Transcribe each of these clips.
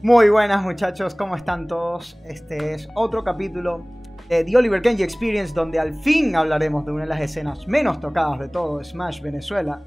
Muy buenas muchachos, ¿cómo están todos? Este es otro capítulo de The Oliver Kenji Experience donde al fin hablaremos de una de las escenas menos tocadas de todo Smash Venezuela.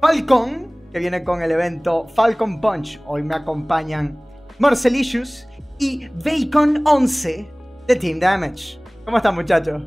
Falcon, que viene con el evento Falcon Punch. Hoy me acompañan Marcelicious y Bacon 11 de Team Damage. ¿Cómo están muchachos?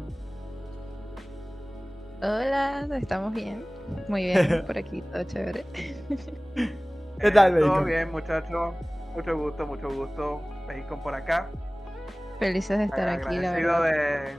Hola, estamos bien. Muy bien, por aquí, todo chévere. ¿Qué tal, Bacon? Todo bien, muchachos. Mucho gusto, mucho gusto. Bacon por acá. Felices de estar aquí, la Agradecido verdad.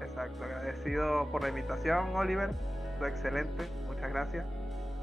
de. Exacto, agradecido por la invitación, Oliver. Fue excelente, muchas gracias.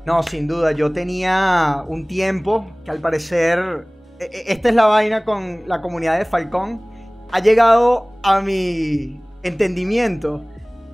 No, sin duda, yo tenía un tiempo que al parecer, e- e- esta es la vaina con la comunidad de Falcón, ha llegado a mi entendimiento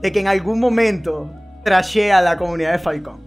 de que en algún momento trashea a la comunidad de Falcón.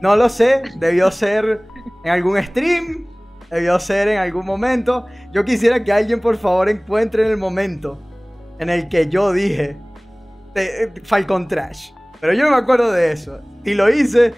No lo sé, debió ser en algún stream, debió ser en algún momento. Yo quisiera que alguien por favor encuentre el momento en el que yo dije eh, Falcon Trash. Pero yo no me acuerdo de eso. Y lo hice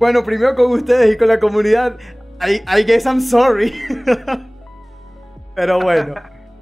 bueno, primero con ustedes y con la comunidad. I, I guess I'm sorry. Pero bueno,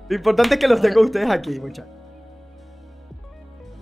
lo importante es que los tengo ustedes aquí, muchachos.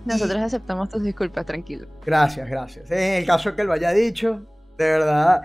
Nosotros aceptamos tus disculpas, tranquilo. Gracias, gracias. En el caso que lo haya dicho, de verdad,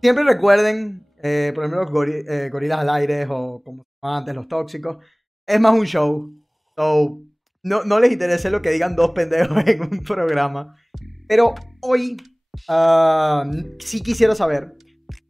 siempre recuerden, eh, por ejemplo, gori- eh, al aire o como antes, los tóxicos. Es más un show. No, no les interese lo que digan dos pendejos en un programa. Pero hoy ah, sí quisiera saber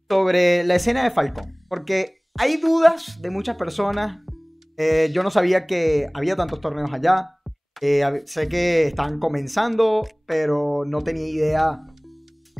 sobre la escena de Falcón. Porque hay dudas de muchas personas. Eh, yo no sabía que había tantos torneos allá. Eh, sé que están comenzando, pero no tenía idea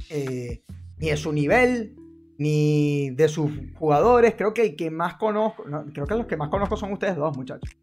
eh, ni de su nivel, ni de sus jugadores. Creo que el que más conozco, no, creo que los que más conozco son ustedes dos, muchachos.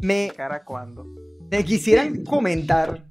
Me, Cara cuando. me quisieran comentar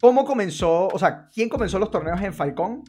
cómo comenzó, o sea, quién comenzó los torneos en Falcón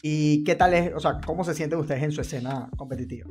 y qué tal es, o sea, cómo se sienten ustedes en su escena competitiva.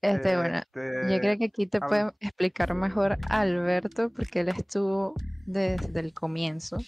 Este, bueno, Este, yo creo que aquí te a puede ver. explicar mejor Alberto, porque él estuvo desde el comienzo.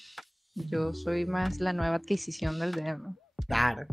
Yo soy más la nueva adquisición del DM. Claro.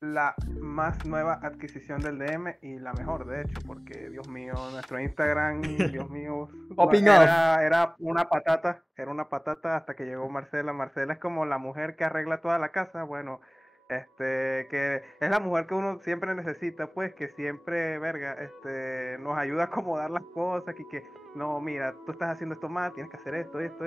La más nueva adquisición del DM y la mejor, de hecho, porque Dios mío, nuestro Instagram, Dios mío, era, era una patata, era una patata hasta que llegó Marcela. Marcela es como la mujer que arregla toda la casa, bueno, este, que es la mujer que uno siempre necesita, pues, que siempre, verga, este, nos ayuda a acomodar las cosas y que, no, mira, tú estás haciendo esto mal, tienes que hacer esto, esto,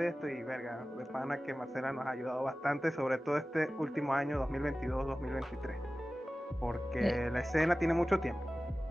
esto, y verga, de pana que Marcela nos ha ayudado bastante, sobre todo este último año, 2022-2023, porque la escena tiene mucho tiempo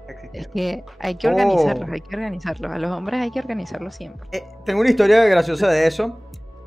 Es existiendo. que hay que Oh. organizarlos, hay que organizarlos. A los hombres hay que organizarlos siempre. Eh, tengo una historia graciosa de eso.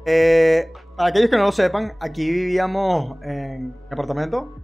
Eh, para aquellos que no lo sepan, aquí vivíamos en mi apartamento,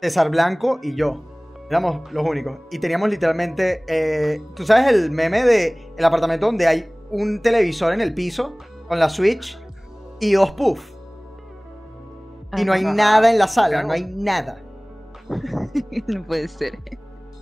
César Blanco y yo. Éramos los únicos. Y teníamos literalmente, eh, tú sabes el meme de el apartamento donde hay un televisor en el piso con la Switch y dos puffs. Y no hay nada en la sala, no hay nada. no puede ser.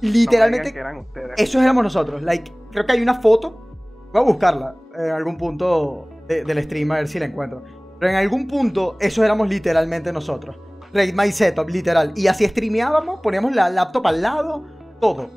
Literalmente, eran. Esos éramos nosotros. Like, creo que hay una foto. Voy a buscarla en algún punto de- del stream a ver si la encuentro. Pero en algún punto, esos éramos literalmente nosotros. Raid My Setup, literal. Y así streameábamos, poníamos la laptop al lado, todo.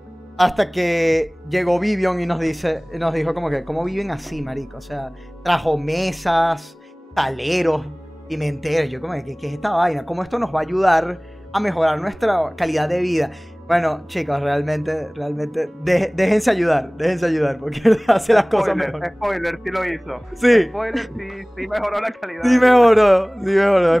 Hasta que llegó Vivian y nos dice, nos dijo como que, ¿cómo viven así, marico? O sea, trajo mesas, taleros, pimenteros. Yo como ¿qué, qué es esta vaina? ¿Cómo esto nos va a ayudar a mejorar nuestra calidad de vida? Bueno, chicos, realmente, realmente, de- déjense ayudar, déjense ayudar, porque hace las cosas mejor. Spoiler, sí lo hizo. Sí, Spoiler, sí, sí mejoró la calidad. sí mejoró, sí mejoró,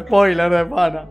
spoiler de pana.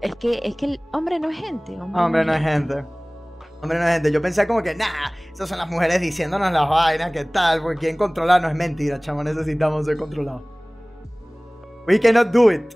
Es que, es que el hombre no es gente. Hombre, Hombre, no es gente. Hombre, no es gente. Yo pensé como que, nah, esas son las mujeres diciéndonos las vainas, qué tal, porque quieren controlarnos. Es mentira, chamo, necesitamos ser controlados. We cannot do it.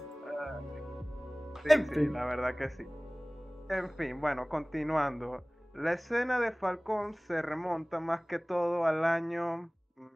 Sí, En sí, fin. la verdad que sí. En fin, bueno, continuando. La escena de Falcón se remonta más que todo al año mm,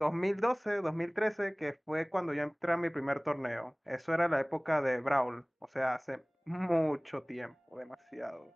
2012, 2013, que fue cuando yo entré a mi primer torneo. Eso era la época de Brawl, o sea, hace mucho tiempo, demasiado.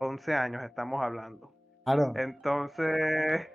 11 años estamos hablando. Claro. Entonces,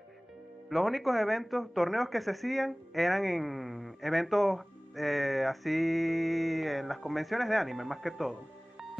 los únicos eventos, torneos que se hacían eran en eventos eh, así en las convenciones de anime, más que todo.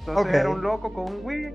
Entonces era un loco con un Wii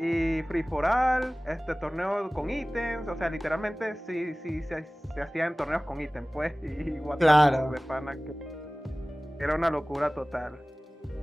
y Free for All, este torneo con ítems, o sea, literalmente sí, sí se, hacían torneos con ítems, pues, y claro. de pana que era una locura total.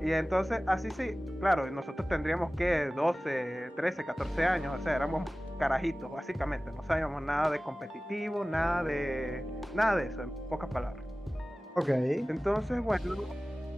Y entonces, así sí, claro, nosotros tendríamos que 12, 13, 14 años, o sea, éramos carajitos, básicamente, no sabíamos nada de competitivo, nada de nada de eso, en pocas palabras. Ok. Entonces, bueno,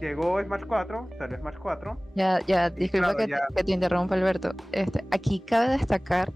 llegó Smash 4, salió Smash 4. Ya, ya, disculpa que, Te, que, interrumpa, Alberto. Este, aquí cabe destacar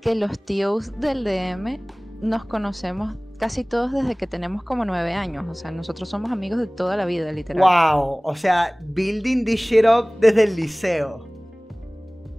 que los tíos del DM nos conocemos casi todos desde que tenemos como nueve años. O sea, nosotros somos amigos de toda la vida, literal. Wow, o sea, building this shit up desde el liceo.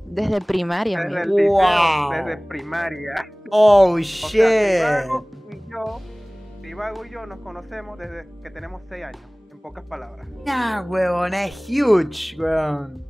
Desde primaria, desde el liceo, wow. desde primaria. Oh shit. Tribago y yo nos conocemos desde que tenemos seis años pocas palabras. Nah, huevón, es huge, huevón.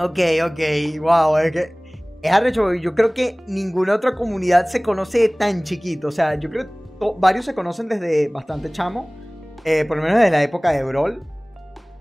Ok, ok, wow, es que es arrecho, yo creo que ninguna otra comunidad se conoce tan chiquito, o sea, yo creo que varios se conocen desde bastante chamo, eh, por lo menos desde la época de Brawl,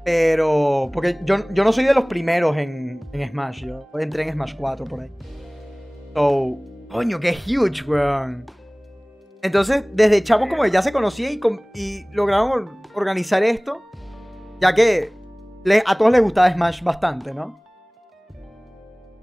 pero, porque yo, yo no soy de los primeros en, en Smash, yo entré en Smash 4 por ahí. So, coño, que huge, weón. Entonces, desde chavos como que ya se conocía y, y lograron organizar esto, ya que a todos les gustaba Smash bastante, ¿no?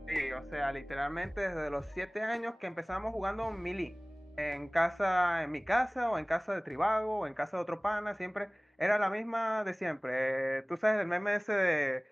Sí, o sea, literalmente desde los 7 años que empezamos jugando Melee. En casa, en mi casa, o en casa de Tribago, o en casa de otro pana, siempre era la misma de siempre. tú sabes el meme ese de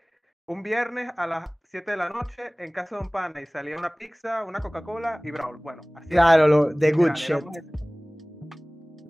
un viernes a las 7 de la noche en casa de un pana y salía una pizza, una Coca-Cola y Brawl. Bueno, así. Claro, lo de good shit.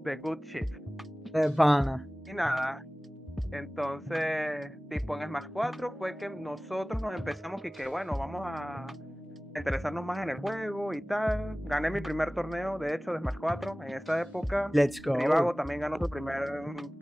The Good Shit. De pana. Y nada. Entonces, tipo en Smash 4 fue que nosotros nos empezamos y que bueno, vamos a interesarnos más en el juego y tal. Gané mi primer torneo, de hecho, de Smash 4 en esa época. Let's go. Trivago también ganó su primer,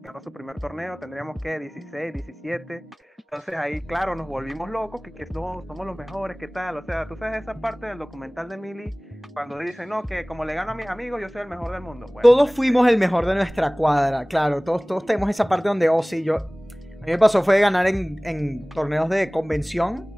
ganó su primer torneo. Tendríamos que 16, 17. Entonces ahí, claro, nos volvimos locos, que, que no, somos los mejores, ¿qué tal? O sea, tú sabes esa parte del documental de Mili, cuando dice, no, que como le gano a mis amigos, yo soy el mejor del mundo. todos fuimos el mejor de nuestra cuadra, claro, todos, todos tenemos esa parte donde, oh, sí, yo... A mí me pasó fue ganar en, en torneos de convención,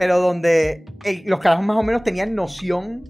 pero donde los carajos más o menos tenían noción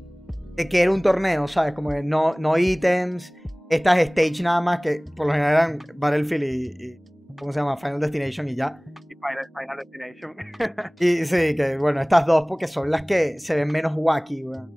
de que era un torneo, ¿sabes? Como que no, no ítems, estas stage nada más, que por lo general eran Battlefield y, y ¿cómo se llama? Final Destination y ya. Final, Destination. y sí, que bueno, estas dos porque son las que se ven menos wacky, weón.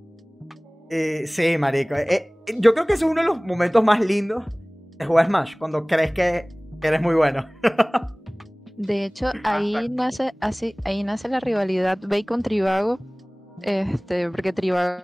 sí, marico. Eh, eh, yo creo que ese es uno de los momentos más lindos de jugar Smash, cuando crees que, eres muy bueno. de hecho, ahí nace, así, ahí nace la rivalidad Bacon Trivago. Este, porque Trivago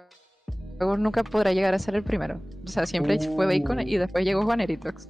nunca podrá llegar a ser el primero. O sea, siempre fue Bacon uh. y después llegó Juan Eritox.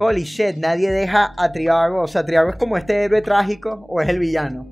Holy shit, nadie deja a Triago. O sea, Triago es como este héroe trágico o es el villano.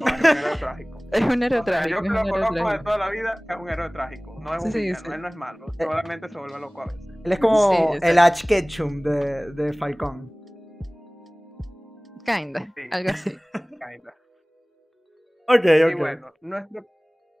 No, es un héroe trágico. Es un héroe trágico. yo que lo conozco de toda la vida, es un héroe trágico. No es un villano, él no es malo. Eh, solamente se vuelve loco a veces. Él es como el Ash Ketchum de, de Falcón. Kinda, algo así. Kinda. ok, ok. Y bueno, nuestro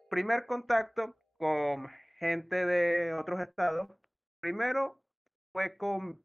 primer contacto con gente de otros estados, primero fue con,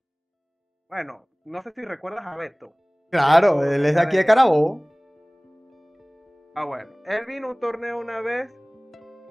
bueno, no sé si recuerdas a Beto. Claro, él es de aquí de Carabobo. Ah, bueno, él vino a un torneo una vez,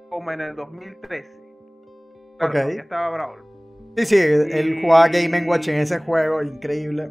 como en el 2013. ok. Ya estaba Brawl. Sí, sí, él jugaba Game Watch en ese juego, increíble.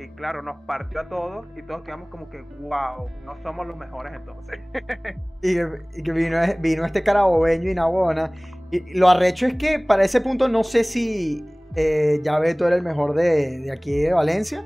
Y claro, nos partió a todos y todos quedamos como que, wow, no somos los mejores entonces. y, y que vino, vino este carabobeño y Nabona y lo arrecho es que para ese punto no sé si eh, ya Beto era el mejor de, aquí de Valencia.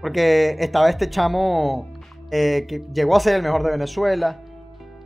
Porque estaba este chamo eh, que llegó a ser el mejor de Venezuela.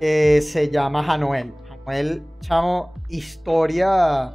se llama Janoel. Janoel, chamo, historia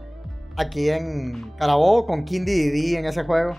aquí en Carabobo con King Didi en ese juego.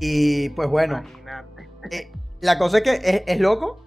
Y pues bueno. Eh, la cosa es que es, loco.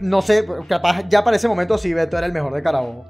no sé, capaz ya para ese momento sí Beto era el mejor de Carabobo.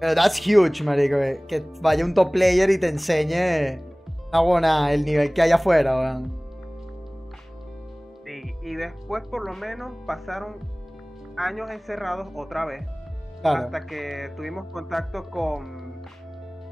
Pero that's huge, marico. Que vaya un top player y te enseñe ah, bueno, el nivel que hay afuera, weón. Sí, y después por lo menos pasaron años encerrados otra vez. Hasta que tuvimos contacto con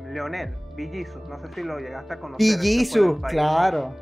Leonel, Villisus, no sé si lo llegaste a conocer. este Villisus, país, claro.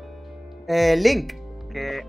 Eh, Link, Que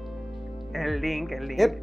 el Link, el Link. Yep.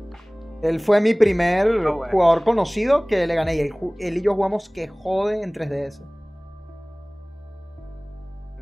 él fue mi primer bueno. jugador conocido que le gané. Y él, y yo jugamos que jode en 3DS.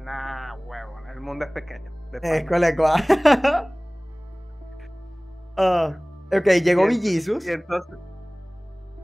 Nah, huevo, el mundo es pequeño. de Es pana. colecua. Ah, ok, llegó Villisus. Y entonces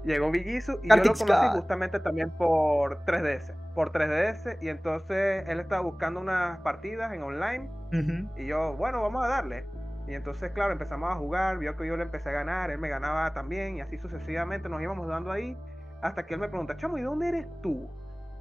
llegó Villisu y yo lo conocí justamente también por 3DS. Por 3DS y entonces él estaba buscando unas partidas en online Ujú. y yo, bueno, vamos a darle. Y entonces, claro, empezamos a jugar, vio que yo le empecé a ganar, él me ganaba también y así sucesivamente nos íbamos dando ahí hasta que él me pregunta, chamo, ¿y dónde eres tú?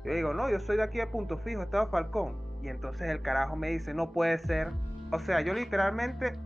Yo digo, no, yo soy de aquí de Punto Fijo, Estado Falcón. Y entonces el carajo me dice, no puede ser. O sea, yo literalmente,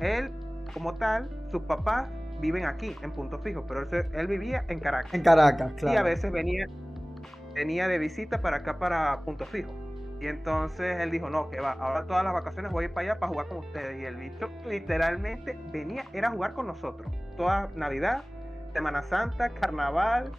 él como tal, sus papás viven aquí en Punto Fijo, pero él, vivía en Caracas. En Caracas, claro. Y a veces venía, venía de visita para acá, para Punto Fijo. Y entonces él dijo, no, que va, ahora todas las vacaciones voy a ir para allá para jugar con ustedes. Y el bicho literalmente venía, era a jugar con nosotros. Toda Navidad, Semana Santa, Carnaval.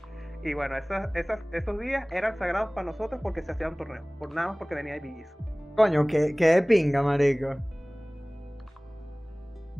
Y bueno, esas, esas, esos días eran sagrados para nosotros porque se hacía un torneo. Por nada más porque venía de Villizo. Coño, que, que de pinga, marico.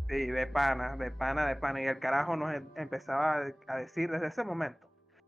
Sí, de pana, de pana, de pana. Y el carajo nos em- empezaba a- decir desde ese momento.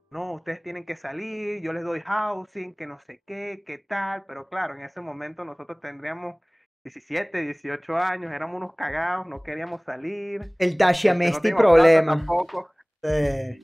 No, ustedes tienen que salir, yo les doy housing, que no sé qué, qué tal. Pero claro, en ese momento nosotros tendríamos 17, 18 años, éramos unos cagados, no queríamos salir. El Tashi este, no Amesti plata problema. tampoco. Eh,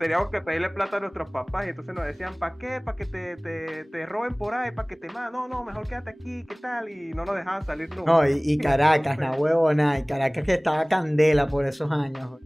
Teníamos que pedirle plata a nuestros papás y entonces nos decían, ¿para qué? ¿Para que te, te, te roben por ahí? ¿Para que te maten? No, no, mejor quédate aquí, ¿qué tal? Y no nos dejaban salir nunca. no, y, y Caracas, na huevona. Y Caracas que estaba candela por esos años.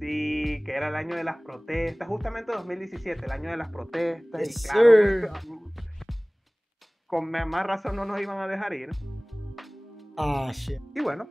Sí, que era el año de las protestas, justamente 2017, el año de las protestas. Yes, y claro, con más razón no nos iban a dejar ir. Ah, shit. Y bueno,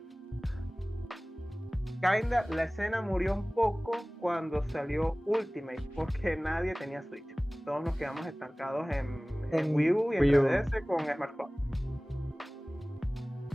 kinda, la escena murió un poco cuando salió Ultimate, porque nadie tenía Switch. Todos nos quedamos estancados en, en En Wii U y en Wii U. 3DS con Smartphone.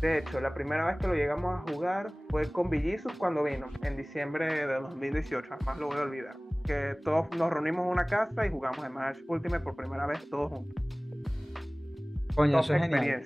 De hecho, la primera vez que lo llegamos a jugar fue con Villisus cuando vino, en diciembre de 2018, jamás lo voy a olvidar. Que todos nos reunimos en una casa y jugamos Smash Ultimate por primera vez todos juntos. Coño, Top eso es genial.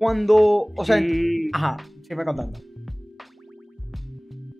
Cuando, o sea, Y- ajá, sigue contando.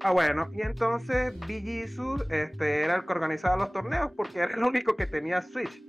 Ah, bueno, y entonces Villisus este, era el que organizaba los torneos porque era el único que tenía Switch.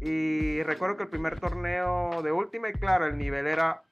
Y recuerdo que el primer torneo de Ultimate, claro, el nivel era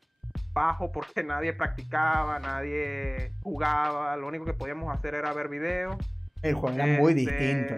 bajo porque nadie practicaba, nadie jugaba, lo único que podíamos hacer era ver videos. El juego era muy Este, distinto.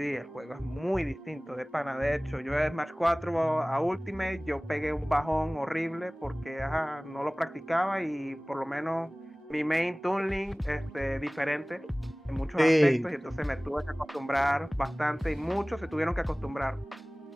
Sí, el juego es muy distinto de pana. De hecho, yo en Smash 4 a Ultimate yo pegué un bajón horrible porque ajá, no lo practicaba y por lo menos mi main tuning este, diferente en muchos Sí. aspectos y entonces me tuve que acostumbrar bastante y muchos se tuvieron que acostumbrar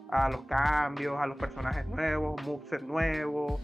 a los cambios, a los personajes nuevos, moveset nuevos,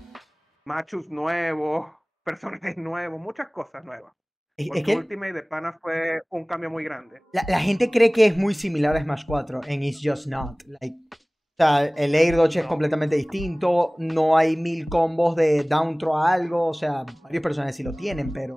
machos nuevos, personajes nuevos, muchas cosas nuevas. Es, que Ultimate de pana fue un cambio muy grande. la, la gente cree que es muy similar a Smash 4 en It's Just Not. Like, o sea, el air dodge es completamente distinto, no hay mil combos de down throw a algo, o sea, varios personajes sí lo tienen, pero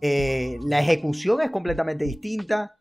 eh, la ejecución es completamente distinta.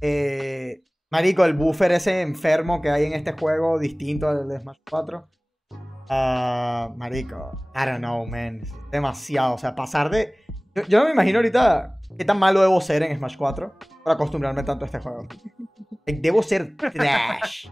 Eh, marico, el buffer ese enfermo que hay en este juego, distinto al de Smash 4. Ah, marico, I don't know, man. Demasiado. O sea, pasar de. Yo, yo no me imagino ahorita qué tan malo debo ser en Smash 4 para acostumbrarme tanto a este juego. Like, Debo ser trash.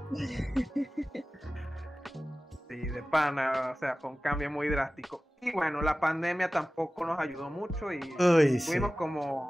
Sí, de pana, o sea, fue un cambio muy drástico. Y bueno, la pandemia tampoco nos ayudó mucho y Uy, sí. tuvimos como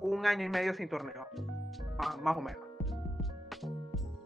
un año y medio sin torneo, más, más o menos.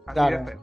Así Claro. de.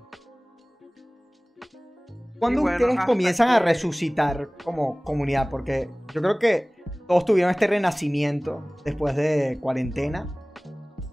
¿Cuándo bueno, ustedes comienzan a resucitar como comunidad? Porque yo creo que todos tuvieron este renacimiento después de cuarentena,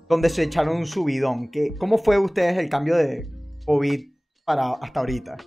donde se echaron un subidón. ¿Qué, ¿Cómo fue ustedes el cambio de COVID para hasta ahorita?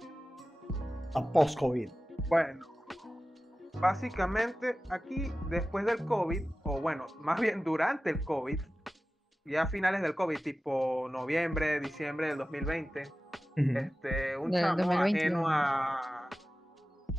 A post-COVID. Bueno, básicamente aquí después del COVID, o bueno, más bien durante el COVID, ya a finales del COVID, tipo noviembre, diciembre del 2020, Ujú. este, un Del chamo 2021. ajeno a,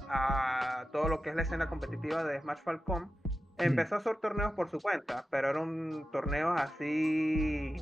a todo lo que es la escena competitiva de Smash Falcon empezó a hacer torneos por su cuenta, pero eran torneos así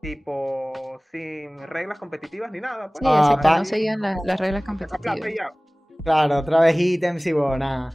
tipo sin reglas competitivas ni nada. Pues. Sí, así que no seguían las reglas competitivas. Claro, otra vez ítems y bueno, nada.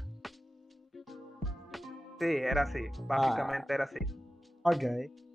Sí, era así, básicamente era así. Ok.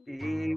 Y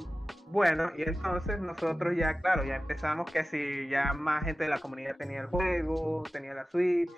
bueno, y entonces nosotros ya, claro, ya empezamos que si ya más gente de la comunidad tenía el juego, tenía la Switch,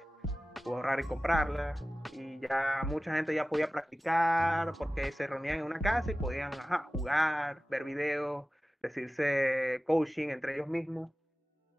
ahorrar y comprarla, y ya mucha gente ya podía practicar porque se reunían en una casa y podían jugar, ver videos, decirse coaching entre ellos mismos.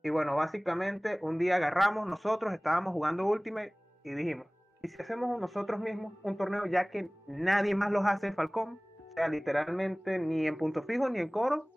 Y bueno, básicamente un día agarramos, nosotros estábamos jugando Ultimate y dijimos, ¿y si hacemos nosotros mismos un torneo ya que nadie más los hace en Falcón? O sea, literalmente ni en punto fijo ni en coro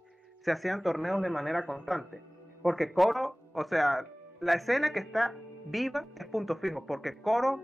se hacían torneos de manera constante. Porque coro, o sea, la escena que está viva es punto fijo, porque coro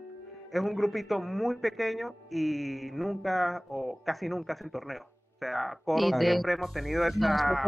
es un grupito muy pequeño y nunca o casi nunca hacen torneos. O sea, coro siempre hemos tenido esa...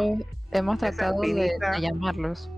Hemos tratado de llamarlos.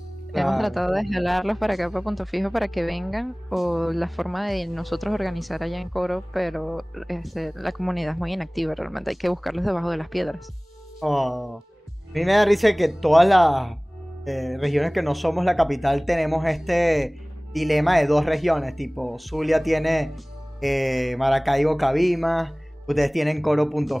Hemos tratado de jalarlos para acá para punto fijo para que vengan o la forma de nosotros organizar allá en Coro, pero este, la comunidad es muy inactiva realmente, hay que buscarlos debajo de las piedras. Oh. A mí me da risa que todas las eh, regiones que no somos la capital tenemos este dilema de dos regiones, tipo Zulia tiene eh, Maracaibo, Cabima, ustedes tienen Coro Punto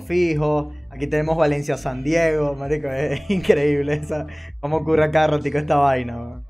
Fijo, Aquí tenemos Valencia San Diego, marico, es increíble esa, cómo ocurre cada ratico esta vaina.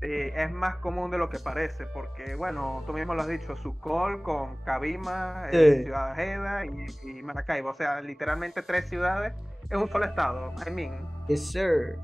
Sí, es más común de lo que parece, porque bueno, tú mismo lo has dicho, Sucol con Cabima, eh, Ciudad Ajeda y, Maracaibo, o sea, literalmente tres ciudades en un solo estado, I mean. Yes, sir.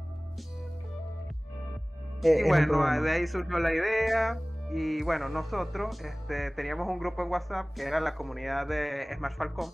Y bueno, de ahí surgió la idea, y bueno, nosotros este, teníamos un grupo en WhatsApp que era la comunidad de Smash Falcon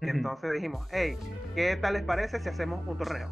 y entonces dijimos, hey, ¿qué tal les parece si hacemos un torneo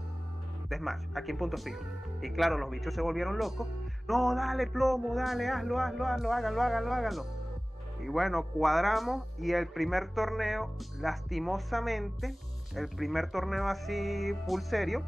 de Smash aquí en Punto Fijo? Y claro, los bichos se volvieron locos. No, dale plomo, dale, hazlo, hazlo, hazlo, háganlo, háganlo, háganlo. Y bueno, cuadramos y el primer torneo, lastimosamente, el primer torneo así full serio,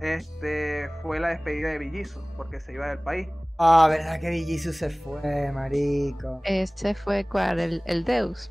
este fue la despedida de Villiso, porque se iba del país. Ah, verdad que Villiso se fue, marico. Este fue cuál, el, el Deus.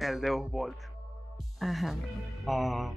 El Deus Bolt. Ajá. Ah.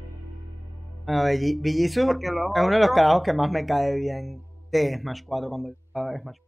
Bueno, es uno de los carajos que más me cae bien de Smash 4 cuando estaba Smash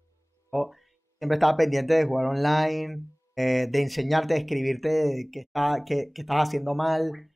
4. Siempre estaba pendiente de jugar online, eh, de enseñarte, de escribirte qué está, que, estás haciendo mal.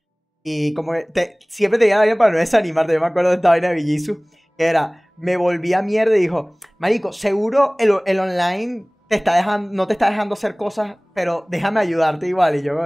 Y como te, siempre te la bien para no desanimarte. Yo me acuerdo de esta vaina de Villisu, que era, me volvía mierda y dijo, Marico, seguro el, el online te está dejando, no te está dejando hacer cosas, pero déjame ayudarte igual. Y yo,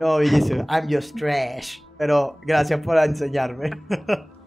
no, Villisu, I'm just trash. Pero gracias por enseñarme.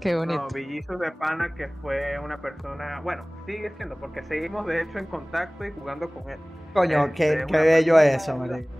Qué bonito. No, Villisu de Pana, que fue una persona, bueno, sigue siendo, porque seguimos de hecho en contacto y jugando con él. Coño, qué, qué bello es eso, marico.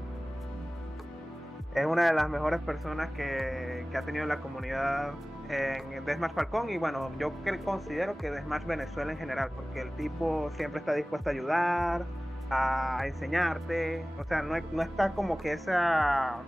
Es una de las mejores personas que, que ha tenido la comunidad en Smash Falcón y bueno, yo considero que Smash Venezuela en general, porque el tipo siempre está dispuesto a ayudar, a enseñarte, o sea, no, no está como que esa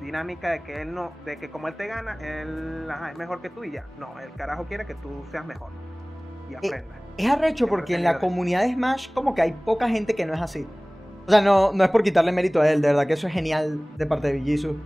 dinámica de que él no, de que como él te gana, él es mejor que tú y ya. No, el carajo quiere que tú seas mejor y eh, aprendas. Es, arrecho porque en la comunidad de Smash como que hay poca gente que no es así. O sea, no, no es por quitarle mérito a él, de verdad que eso es genial de parte de Villisu.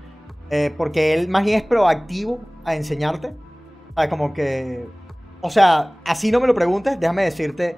Eh, porque él más bien es proactivo a enseñarte. como que. O sea, así no me lo preguntes, déjame decirte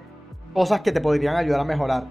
cosas que te podrían ayudar a mejorar.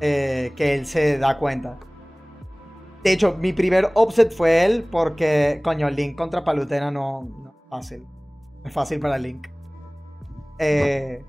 Eh, que él se da cuenta. De hecho, mi primer offset fue él porque, coño, Link contra Palutena no, no es fácil. Es fácil para Link. Eh,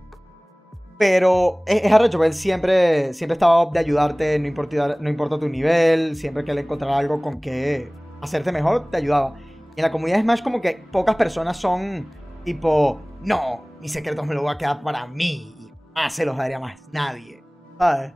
pero es, es arrecho, él siempre, siempre estaba de ayudarte, no importa, no importa tu nivel, siempre que él encontrara algo con que hacerte mejor, te ayudaba. Y en la comunidad de Smash como que pocas personas son tipo, no, mis secretos me los voy a quedar para mí. Y más se los daría más nadie. ¿Sabes?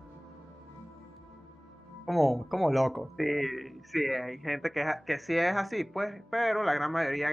Como, como loco. Sí, sí, hay gente que, que sí es así, pues, pero la gran mayoría,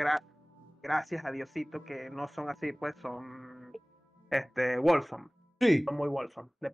gracias a Diosito, que no son así, pues son este, Wolsom. Sí. Muy Wolsom. Sí,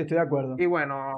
estoy de acuerdo. Y bueno,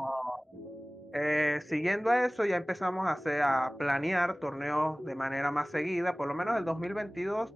eh, siguiendo a eso, ya empezamos a, hacer, a planear torneos de manera más seguida. Por lo menos el 2022,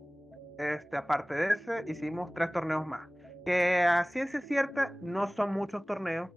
este, aparte de ese, hicimos tres torneos más. Que a ciencia cierta no son muchos torneos,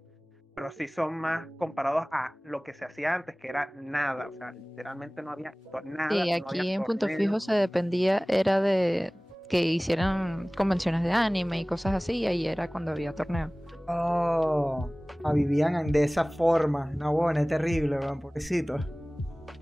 pero sí son más comparados a lo que se hacía antes, que era nada, o sea, literalmente no había nada. Sí, aquí en Punto Fijo se dependía, era de que hicieran convenciones de anime y cosas así, y ahí era cuando había torneo. Oh, ah, vivían de esa forma. No, bueno, es terrible, weón, pobrecito.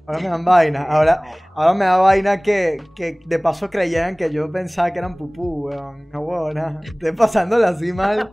Ahora me dan vaina. Ahora, ahora me da vaina que, que de paso creyeran que yo pensaba que eran pupú, weón. No, weón, estoy pasándola así mal.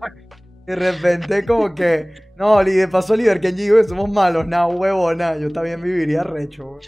De repente como que, no, y de paso Oliver Kenji que somos malos, nada, huevona, yo también viviría recho.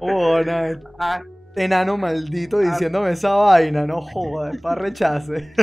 Huevona, ah. Enano maldito ah. diciéndome esa vaina, no jodas, para rechace.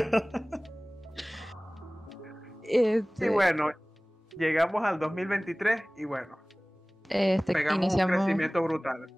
Este... Y bueno, llegamos al 2023 y bueno, este, pegamos un crecimiento brutal.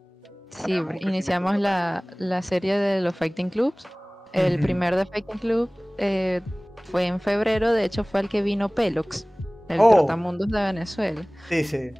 Sí, iniciamos la, la, serie de los Fighting Clubs. El primer de Fighting Club eh, fue en febrero, de hecho fue el que vino Pelox, el oh. trotamundos de Venezuela. Sí, sí.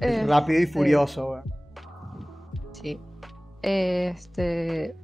Eh, rápido y furioso. Sí. Este,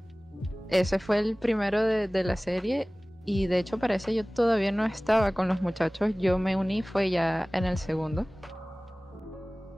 ese fue el primero de, la serie y de hecho parece yo todavía no estaba con los muchachos, yo me uní fue ya en el segundo.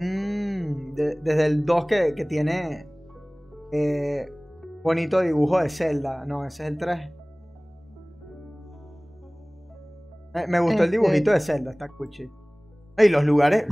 Mm, desde el 2 que, que tiene eh, bonito dibujo de Zelda, no, ese es el 3. Me, gustó el este dibujito de Zelda, está cuchi. Y los lugares,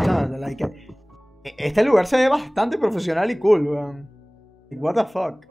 e, este lugar se ve bastante profesional y cool, weón. What the fuck.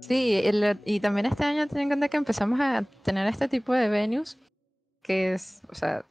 Sí, y también este año ten en cuenta que empezamos a tener este tipo de venues que es, o sea,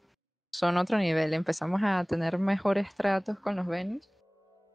son otro nivel. Empezamos a tener mejores tratos con los venues.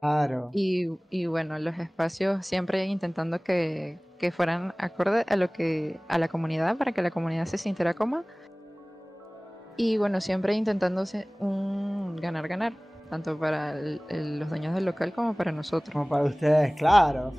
Claro. Y, y bueno, los espacios siempre intentando que, que fueran acorde a lo que a la comunidad para que la comunidad se sintiera cómoda y bueno, siempre intentándose un ganar-ganar, tanto para los dueños del local como para nosotros. Como para ustedes, claro.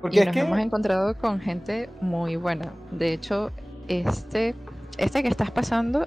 Porque y nos hemos encontrado con gente muy buena. De hecho, este, este que estás pasando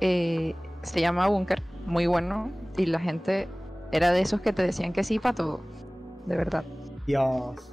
eh, se llama Bunker, muy bueno, y la gente era de esos que te decían que sí para todo, de verdad. Dios.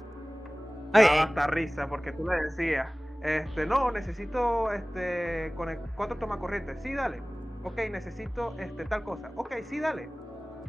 Ay, hasta risa, porque tú le decías, este, no, necesito este, cuatro tomas corrientes. Sí, dale. Ok, necesito este, tal cosa. Ok, sí, dale.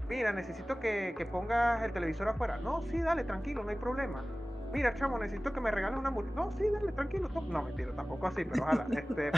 Mira, necesito que, pongas el televisor afuera. No, sí, dale, tranquilo, no hay problema. Mira, chamo, necesito que me regales una multa. No, sí, dale, tranquilo. No, mentira, tampoco así, pero ojalá. Este,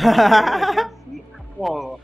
sí todo.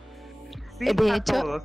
Sí de hecho,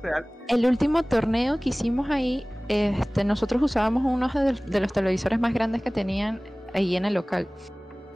el último torneo que hicimos ahí, este, nosotros usábamos uno de los televisores más grandes que tenían ahí en el local.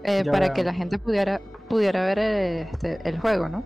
Eh, para que la gente pudiera, pudiera ver este, el juego, ¿no?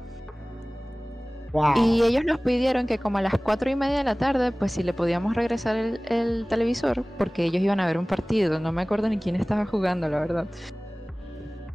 Y ellos nos pidieron que como a las cuatro y media de la tarde, pues si le podíamos regresar el, televisor, porque ellos iban a ver un partido, no me acuerdo ni quién estaba jugando, la verdad.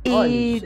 Y,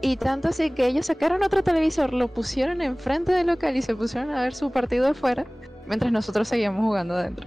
y tanto así que ellos sacaron otro televisor, lo pusieron enfrente del local y se pusieron a ver su partido afuera, mientras nosotros seguíamos jugando adentro.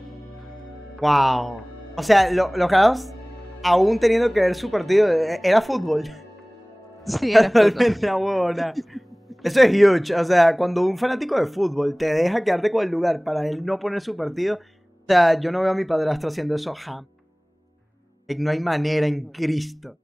Wow. O sea, lo, los aún teniendo que ver su partido, eh, era fútbol. Sí, era fútbol. Eso es huge. O sea, cuando un fanático de fútbol te deja quedarte con el lugar para él no poner su partido, o sea, yo no veo a mi padrastro haciendo eso jamás. No hay manera en Cristo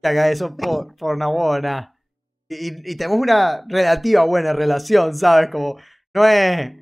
que haga eso por, por una buena. Y, y, tenemos una relativa buena relación, ¿sabes? Como, no es,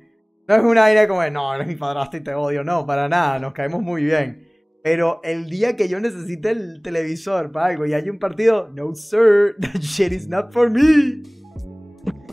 no es una aire como, no, eres mi padrastro y te odio, no, para nada, nos caemos muy bien. Pero el día que yo necesite el televisor para algo y hay un partido, no sir, that shit is not for me.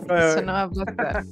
Eso no va a pasar.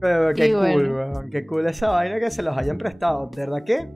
Pero qué cool, weón. Qué cool esa vaina que se los hayan prestado. ¿De verdad que?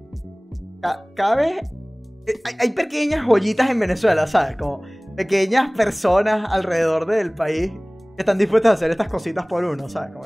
Cada vez eh, hay, pequeñas joyitas en Venezuela, ¿sabes? Como pequeñas personas alrededor del país que están dispuestas a hacer estas cositas por uno, ¿sabes? Como,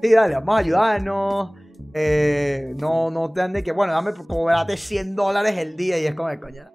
sí, dale, vamos a ayudarnos eh, no, no te dan de que, bueno, dame cobrate 100 dólares el día y es como de coña.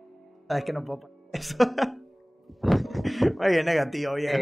Sabes que no puedo pagar eso. Muy bien negativo, viejo.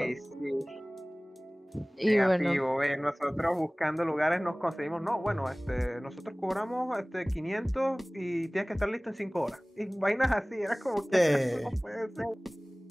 Y negativo, bueno. nosotros buscando lugares nos conseguimos, no, bueno, este, nosotros cobramos este 500 y tienes que estar listo en 5 horas. Y vainas así, era como que no puede ser.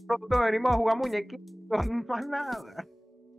Nosotros venimos a jugar muñequitos, más nada.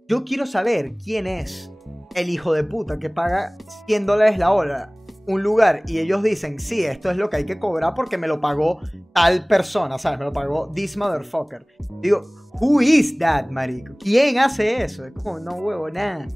Yo quiero saber quién es el hijo de puta que paga 100 dólares la hora un lugar y ellos dicen, sí, esto es lo que hay que cobrar porque me lo pagó tal persona, ¿sabes? Me lo pagó this motherfucker. Digo, who is that, marico? ¿Quién hace eso? Es como, no huevo, nada.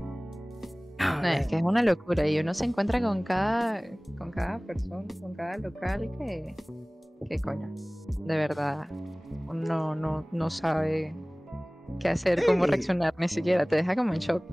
No, es que es una locura y uno se encuentra con cada, con cada persona, con cada local que, que coño, de verdad, uno no, no sabe qué hacer, cómo reaccionar, ni siquiera, te deja como en shock.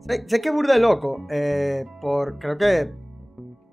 Sé, sé que burda de loco, eh, por creo que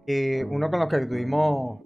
eh, uno con los que tuvimos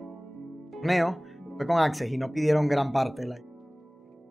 torneo fue con Access y no pidieron gran parte. like.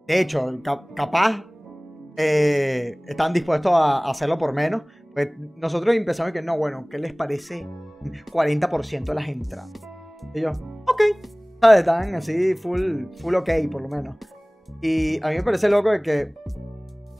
De hecho, ca- capaz eh, están dispuestos a hacerlo por menos. Pues nosotros empezamos que no, bueno, ¿qué les parece 40% de las entradas? Y yo, ok. Están así, full, full ok, por lo menos. Y a mí me parece loco de que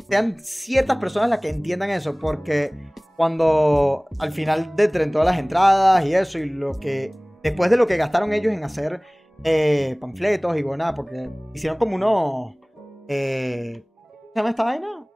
sean ciertas personas las que entiendan eso, porque cuando al final de entre todas las entradas y eso, y lo que. Después de lo que gastaron ellos en hacer eh, panfletos y bueno, nada, porque hicieron como unos. Eh, ¿Cómo se llama esta vaina?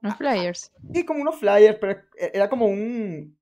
Los flyers. Sí, como unos flyers, pero era como un.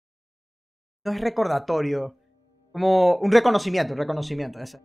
No es recordatorio. Como un reconocimiento, un reconocimiento, ese.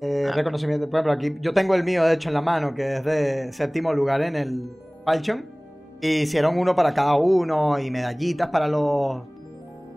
Eh, Ah. Reconocimiento. Por ejemplo, aquí yo tengo el mío, de hecho, en la mano, que es de séptimo lugar en el Falchon. Hicieron uno para cada uno y medallitas para los.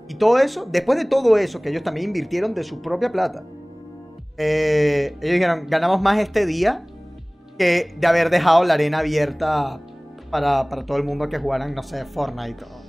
Y todo eso, después de todo eso, que ellos también invirtieron de su propia plata. eh, ellos dijeron, ganamos más este día que de haber dejado la arena abierta para, para todo el mundo que jugaran, no sé, Fortnite o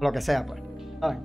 lo que sea, pues. ¿Saben?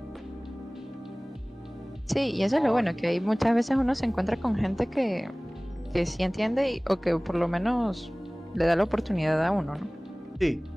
Sí, y eso es lo bueno, que hay muchas veces uno se encuentra con gente que, que sí entiende y- o que por lo menos le da la oportunidad a uno, ¿no? Sí.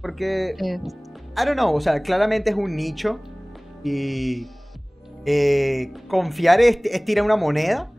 Porque, Eh, I don't know, o sea, claramente es un nicho y eh, confiar es, es tirar una moneda,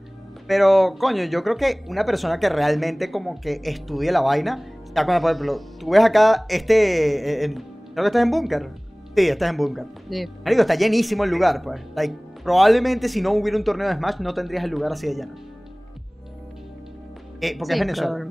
pero coño, yo creo que una persona que realmente como que estudie la vaina, ya cuando, por ejemplo, tú ves acá este, eh, en- creo que estás en búnker. Sí, estás en búnker. sí, Marico, está llenísimo el lugar, pues. Like, probablemente si no hubiera un torneo de Smash no tendrías el lugar así de lleno. Eh, porque sí, es Venezuela.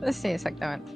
pero- Sí, exactamente.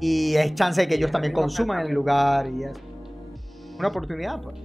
Y es chance de que ellos Sí, también consuman el lugar y es una oportunidad, pues.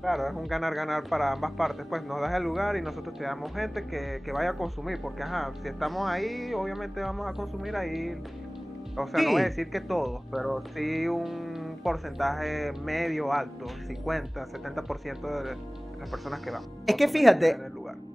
Claro, es un ganar-ganar para ambas partes. Pues nos das el lugar y nosotros te damos gente que, que vaya a consumir. Porque, ajá, si estamos ahí, obviamente vamos a consumir ahí. O sea, no voy a Sí. decir que todos, pero sí un porcentaje medio alto, 50, 70% de las personas que van. Es que fíjate.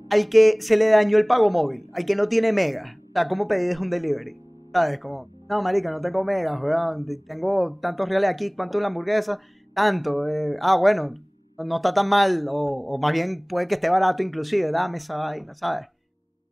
Al que se le dañó el pago móvil, al que no tiene mega. O sea, ¿cómo pedir un delivery? ¿Sabes? Como, no, marica, no tengo mega, weón. Tengo tantos reales aquí. ¿Cuánto es la hamburguesa? Tanto. eh, ah, bueno, no- está tan mal. O, o más bien puede que esté barato inclusive. Dame esa vaina, ¿sabes?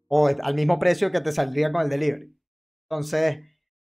O al mismo precio que te saldría con el delivery. Entonces,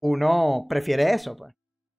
uno prefiere eso, pues.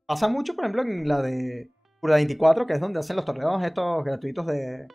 Pasa mucho, por ejemplo, en la de Pura 24, que es donde hacen los torneos estos gratuitos de,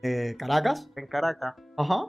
de Caracas. En Caracas. Ajá.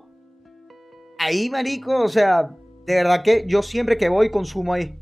Ahí, marico, o sea, de verdad que yo siempre que voy consumo ahí.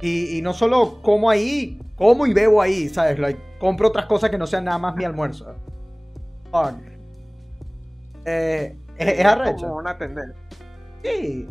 Y, y no solo como ahí, como y bebo ahí, ¿sabes? Like, compro otras cosas que no sean nada más mi almuerzo. Fuck. Eh, es, es arrecho. como una tendencia. Sí.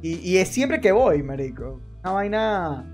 Y, y es siempre que voy, marico. Una vaina...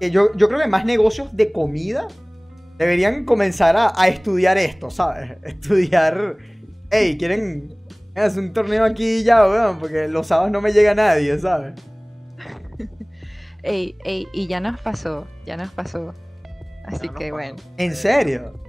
Que yo, yo creo que más negocios de comida deberían comenzar a, a estudiar esto, ¿sabes? Estudiar... Hey, ¿quieren hacer un torneo aquí ya, weón? Porque los sábados no me llega nadie, ¿sabes? Ey, ey, y ya nos pasó, ya nos pasó. Así que pasó. bueno, ¿En serio?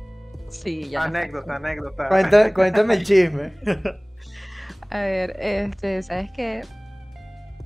sí, ya nos Anécdota, anécdota. Cuenta- cuéntame el chisme. A ver, este, ¿sabes qué?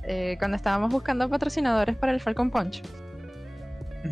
Eh, cuando estábamos buscando patrocinadores para el Falcon Punch,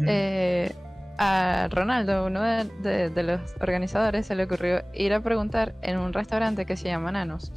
eh, a Ronaldo, uno de, de- de los organizadores, se le ocurrió ir a preguntar en un restaurante que se llama Nanos.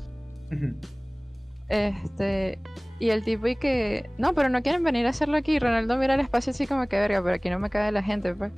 Este, y el tipo y que, no, pero no quieren venir a hacerlo aquí. Ronaldo mira el espacio así como que verga, pero aquí no me cae la gente, pues.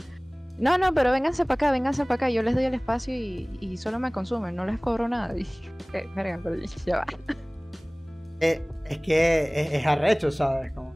No, no, pero vénganse para acá, vénganse para acá. Yo les doy el espacio y, y solo me consumen, no les cobro nada. Y, "Ok, verga, pero ya va. Eh, es que es, es arrecho, ¿sabes? Como-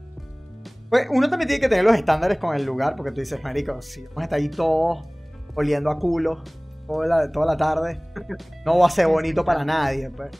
Pues uno también tiene que tener los estándares con el lugar, porque tú dices, marico, si vamos a estar ahí todos oliendo a culo toda la, toda la tarde, no va a ser bonito para nadie, pues.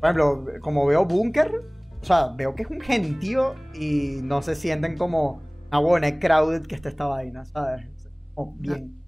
Por ejemplo, como veo Bunker, o sea, veo que es un gentío y no se sienten como Ah, bueno, es crowded que está esta vaina, ¿sabes? Oh, bien.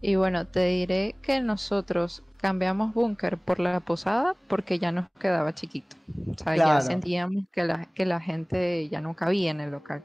Y bueno, te diré que nosotros cambiamos búnker por la posada porque ya nos quedaba chiquito. O sea, ya sentíamos que la, que la gente ya no cabía en el local.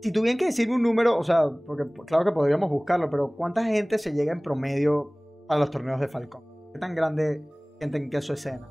Si tuvieran que decirme un número, o sea, porque claro que podríamos buscarlo, pero ¿cuánta gente se llega en promedio a los torneos de Falcón? ¿Qué tan grande gente en qué su escena?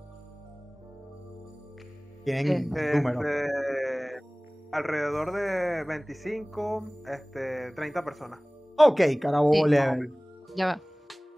Tienen Eh, números. Este, alrededor de 25, este, 30 personas. Ok, Carabobo Sí. level. Ya va.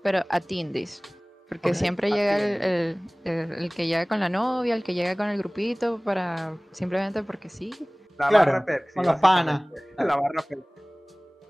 Pero atiendes. Porque Ok, siempre llega el, el- el- el que llega con la novia, el que llega con el grupito, para simplemente porque sí. La Claro, barra Pepsi. con los panas. La barra Pepsi.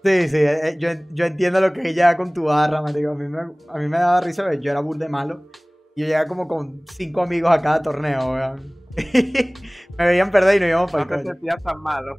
Sí, sí, eh, eh, yo, yo entiendo lo que llega con tu barra, marico. A mí me, a mí me daba risa, porque yo era burda de malo. Y yo llegaba como con cinco amigos a cada torneo, weón. me veían perder y nos íbamos para No el te coño. sentías tan malo.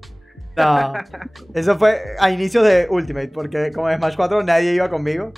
No, eso fue a inicios de Ultimate, porque como en Smash 4 nadie iba conmigo.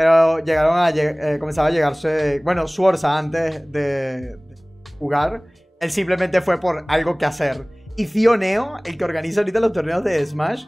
Pero llegaron a eh, comenzaba a llegarse. Bueno, Sworza antes de, de jugar. Él simplemente fue por algo que hacer. Y Fioneo, el que organiza ahorita los torneos de Smash,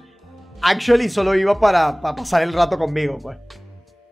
actually solo iba para, para pasar el rato conmigo, pues.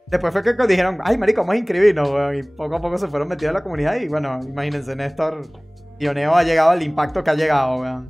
Después fue que dijeron, ay, marico, vamos a inscribirnos, weón. Y poco a poco se fueron metidos en la comunidad. Y bueno, imagínense, Néstor, Fioneo ha llegado al impacto que ha llegado, weón.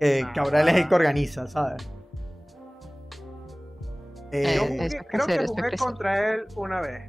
Eh, que ahora él es el que organiza, ¿sabes? Eh, Yo jugué- creo crecer, que jugué crecer. contra él una vez.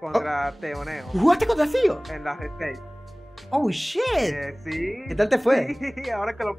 Contra Teoneo. ¿Jugaste contra Fío? En las stage. Oh shit. Eh, sí. ¿Qué tal te fue? Sí, ahora que lo.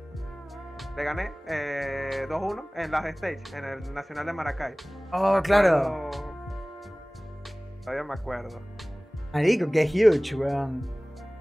Le gané eh, 2-1 en las stage, en el Nacional de Maracay. Oh, claro. Todavía me acuerdo. Marico, qué huge, weón.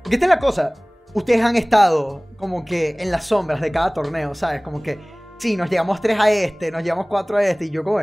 Porque esta es la cosa. Ustedes han estado como que en las sombras de cada torneo, ¿sabes? Como que, sí, nos llegamos tres a este, nos llevamos cuatro a este, y yo como,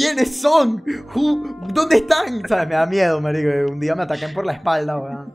¿quiénes son? Who- ¿Dónde están? Me da miedo, marico, que un día me ataquen por la espalda, weón.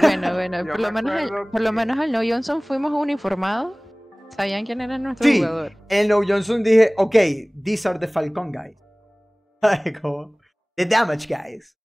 Bueno, bueno, por lo, me menos el, acuerdo por lo que- menos el No Johnson fuimos uniformados. Sabían quién era nuestro Sí. jugador. En No Johnson dije, ok, these are the Falcon guys. Ay, como, the damage guys.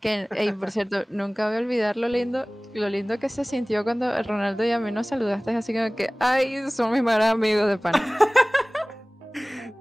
Que, por cierto, nunca voy a olvidar lo lindo, lo lindo que se sintió cuando Ronaldo y a mí nos saludaste así como que, ay, son mis mejores amigos de pan.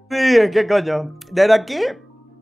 Sí, ¿qué coño? De verdad que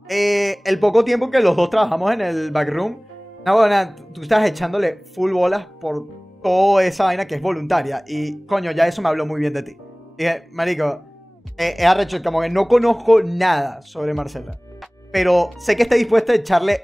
eh, el poco tiempo que los dos trabajamos en el backroom, no, bueno, tú estás echándole full bolas por toda esa vaina que es voluntaria. Y coño, ya eso me habló muy bien de ti. Dije, marico, eh, es arrecho, como que no conozco nada sobre Marcela. Pero sé que está dispuesta a echarle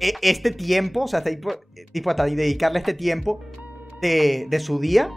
eh, este tiempo, o sea, está dispu- dispuesta a dedicarle este tiempo de, de su día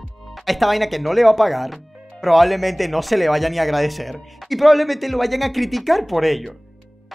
a esta vaina que no le va a pagar. Probablemente no se le vaya ni a agradecer. Y probablemente lo vayan a criticar por ello.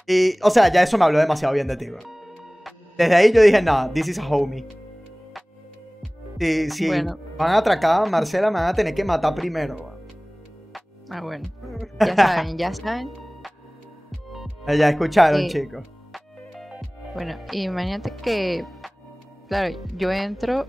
Y, o sea, ya eso me habló demasiado bien de ti, weón. Desde ahí yo dije, nada, this is a homie. Si, si Bueno. van a atracar a Marcela, me van a tener que matar primero. Ah, bueno. Ya saben, ya saben. Eh, Ya escucharon, Sí. chicos. Bueno, imagínate que, claro, yo entro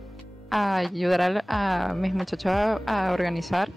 a ayudar a, a mis muchachos a, a organizar,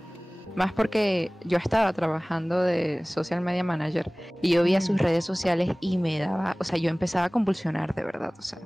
más porque yo estaba trabajando de social media manager y yo veía sus Mm. redes sociales y me daba, o sea, yo empezaba a convulsionar de verdad, o sea.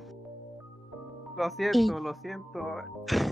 Lo siento, lo siento.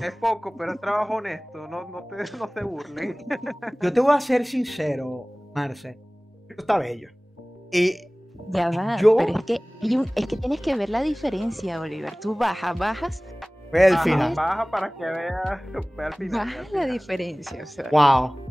Es poco, pero es trabajo honesto. No, no, te, no se burlen. Yo te voy a ser sincero, Marce. Esto está bello. Y Ya va, Yo- pero es que, es que tienes que ver la diferencia, Oliver. Tú bajas, bajas, fue el Baja, final. baja para que vea, vea al final. al la diferencia, o sea. Wow.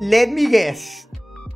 Let me guess.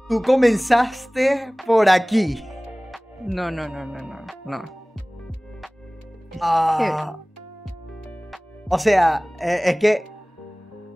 Tú comenzaste por aquí. No, no, no, no, no, no. Ah, o sea, eh, es que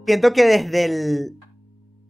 siento que desde el.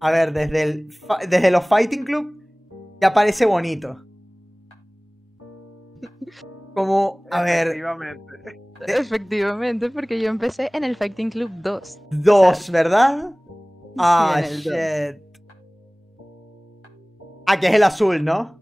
A ver, desde el. Desde los Fighting Club ya parece bonito. Como, a ver, Efectivamente. Efectivamente, porque yo empecé en el Fighting Club 2. dos, ¿verdad? Ah, shit. Ah, que es el azul, ¿no?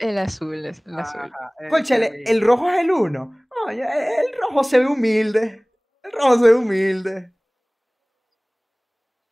El azul, es el azul. Ajá, Conchale, el rojo es el uno. Oye, el rojo se ve humilde. El rojo se ve humilde.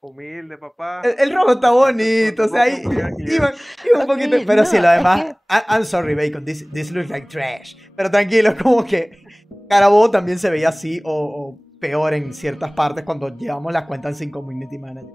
Humilde, papá. El, el rojo está bonito, o sea, ahí iba, iba un poquito. Pero sí, lo es demás. que- I- I'm sorry, Bacon, this, this looks like trash. Pero tranquilo, como que Carabobo también se veía así, o, o peor en ciertas partes cuando llevamos las cuentas sin community manager.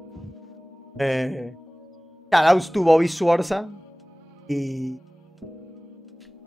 Eh, shoutouts to Bobby Sforza y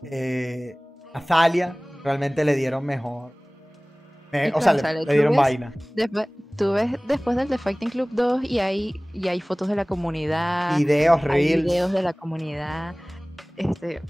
eh, Azalia realmente le dieron mejor. Me- o sea, le, dieron ves- vaina. Después, tú ves después del The Fighting Club 2 y hay, y hay fotos de la comunidad. Videos, reels. videos de la comunidad. Este,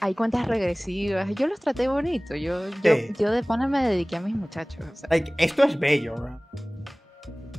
hay cuentas regresivas. Yo los traté bonito. Yo, yo, Sí. yo de pana me dediqué a mis muchachos. o sea, Like, esto es bello, bro.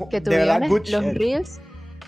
que verdad, los shit. reels.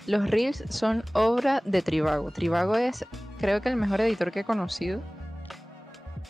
Los reels son obra de Trivago. Trivago es, creo que el mejor editor que he conocido.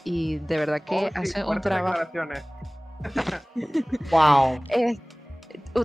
Y de verdad que Oh, sí, hace un trabajo. Wow. Es-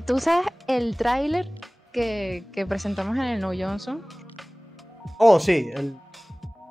tú- sabes el tráiler que, que presentamos en el No Johnson. Oh, sí. El,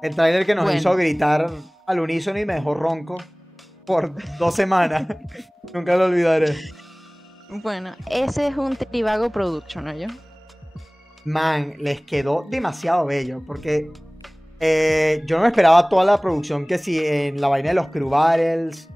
el trailer que nos Bueno. hizo gritar al unísono y me dejó ronco por dos semanas. Nunca lo olvidaré. Bueno, ese es un Trivago Production, ¿no? Yo? Man, les quedó demasiado bello. Porque eh, yo no me esperaba toda la producción que sí en la vaina de los crew battles.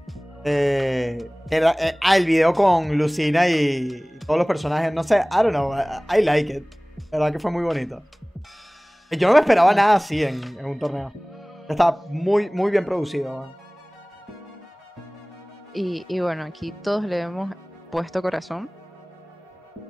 Eh, era, eh, ah, el video con Lucina y, todos los personajes. No sé, I don't know. I, like it. La verdad que fue muy bonito. Eh, Yo no me esperaba nada así en, un torneo. Estaba muy, muy bien producido. y bueno, aquí todos le hemos puesto corazón.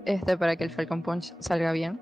Este, para que el Falcon Punch salga bien.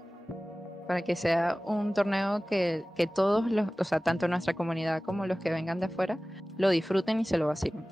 Para que sea un torneo que, que todos los, o sea, tanto nuestra comunidad como los que vengan de afuera, lo disfruten y se lo vacilen.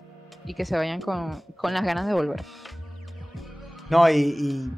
Y que se vayan con, con las ganas de volver. No, y,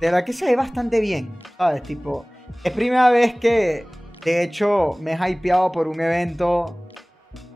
de verdad que se ve bastante bien, ¿sabes? Tipo, es primera vez que, de hecho, me he hypeado por un evento.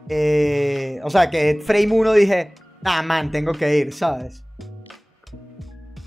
eh, o sea, que Frame 1 dije, nah, man, tengo que ir, ¿sabes?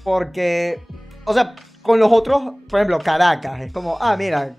Porque, o sea, con los otros, por ejemplo, Caracas, es como, ah, mira,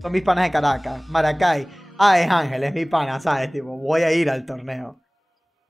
son mis panas de Caracas. Maracay, ah, es Ángel, es mi pana, ¿sabes? Tipo, voy a ir al torneo.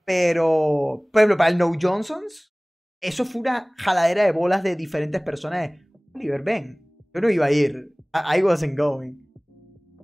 Pero, por ejemplo, para el No Johnsons, eso fue una jaladera de bolas de diferentes personas. Oliver, ven, yo no iba a ir. I, I wasn't going.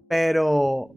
Pero,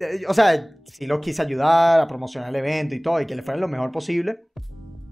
eh, o sea, sí los quise ayudar a promocionar el evento y todo, y que le fuera lo mejor posible.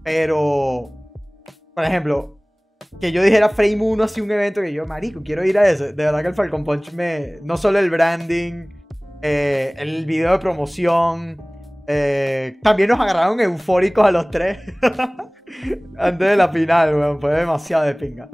Pero, por ejemplo, que yo dijera Frame 1 así un evento que yo, marico, quiero ir a ese. De verdad que el Falcon Punch me. No solo el branding, eh, el video de promoción. Eh, también nos agarraron eufóricos a los tres. Antes de la final, weón. Fue demasiado de pinga.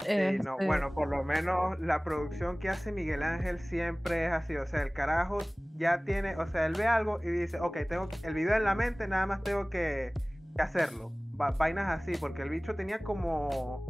Sí, no, Este, bueno, por lo menos la producción que hace Miguel Ángel siempre es así, o sea, el carajo ya tiene, o sea, él ve algo y dice, ok, tengo que- el video en la mente, nada más tengo que, que hacerlo. Va- vainas así, porque el bicho tenía como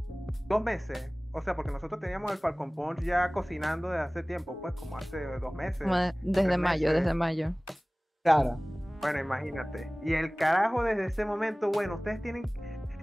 dos meses, o sea, porque nosotros teníamos el Falcon Punch ya cocinando desde hace tiempo, pues como hace dos meses. desde mayo, meses. desde mayo. Claro. Bueno, imagínate. Y el carajo desde ese momento, bueno, ustedes tienen,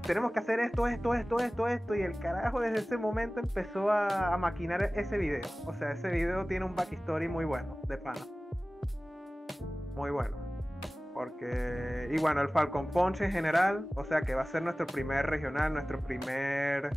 tenemos que hacer esto, esto, esto, esto, esto. Y el carajo desde ese momento empezó a, a maquinar ese video. O sea, ese video tiene un backstory muy bueno, de pana. Muy bueno. Porque, y bueno, el Falcon Punch en general, o sea, que va a ser nuestro primer regional, nuestro primer...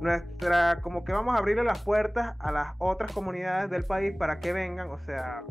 Nuestra, como que vamos a abrirle las puertas a las otras comunidades del país para que vengan, o sea,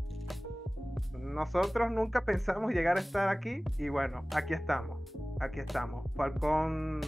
nosotros nunca pensamos llegar a estar aquí y bueno, aquí estamos. Aquí estamos. Falcón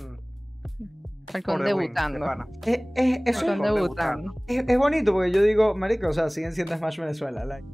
Falcón win, de debutando. Es, un- Falcón Falcón debutando. es- es bonito porque yo digo, marico, o sea, siguen siendo Smash Venezuela. like,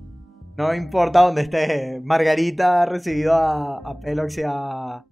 no importa dónde esté. Margarita ha recibido a, a Pelox y a,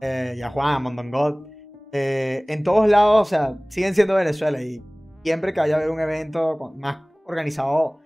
eh, y a Juan, a Mondongot. Eh, en todos lados, o sea, siguen siendo Venezuela. Y siempre que vaya a haber un evento con- más organizado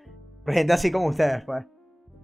por gente así como ustedes, pues.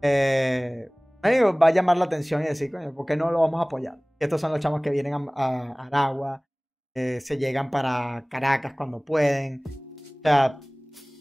eh, va a llamar la atención y decir, coño, ¿por qué no lo vamos a apoyar? Estos son los chamos que vienen a, a Aragua, eh, se llegan para Caracas cuando pueden. O sea,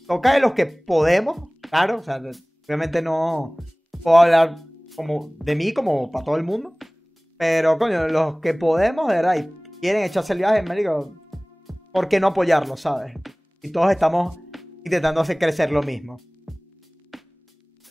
toca de los que podemos, claro. O sea, obviamente no puedo hablar como de mí como para todo el mundo. Pero, coño, los que podemos, de verdad, y quieren echarse el viaje, marico, ¿por qué no apoyarlo, sabes? Y todos estamos intentando hacer crecer lo mismo.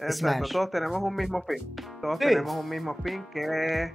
Exacto, todos tenemos un mismo fin. Todos Sí. tenemos un mismo fin que es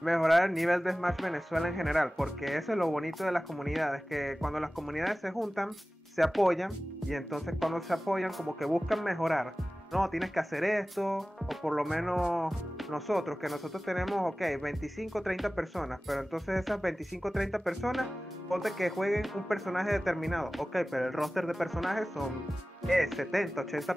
mejorar el nivel de Smash Venezuela en general, porque eso es lo bonito de las comunidades, que cuando las comunidades se juntan, se apoyan y entonces cuando se apoyan como que buscan mejorar. No, tienes que hacer esto, o por lo menos nosotros, que nosotros tenemos, ok, 25, 30 personas, pero entonces esas 25, 30 personas, ponte que jueguen un personaje determinado, ok, pero el roster de personajes son eh, 70, 80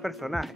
personajes.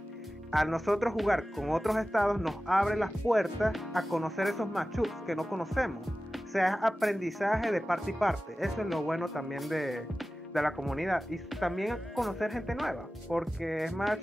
Al nosotros jugar con otros estados nos abre las puertas a conocer esos matchups que no conocemos. O sea, es aprendizaje de parte y parte. Eso es lo bueno también de, de la comunidad. Y también conocer gente nueva, porque Smash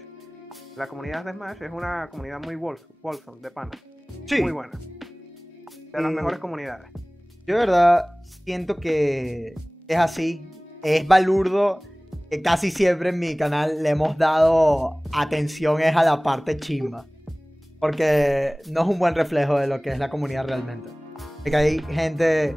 la comunidad de Smash es una comunidad muy wholesome, de pana. Sí. Muy buena. De las Y- mejores comunidades. Yo de verdad siento que es así. Es balurdo. Que casi siempre en mi canal le hemos dado atención es a la parte chimba. Porque no es un buen reflejo de lo que es la comunidad realmente. Porque hay gente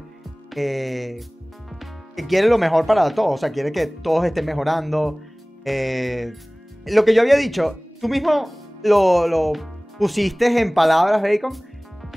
eh, que quiere lo mejor para todos. O sea, quiere que todos estén mejorando. Eh, lo que yo había dicho, tú mismo lo, lo pusiste en palabras, Bacon.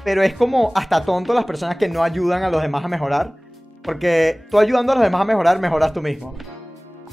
Pero es como hasta tonto las personas que no ayudan a los demás a mejorar. Porque tú ayudando a los demás a mejorar, mejoras tú mismo.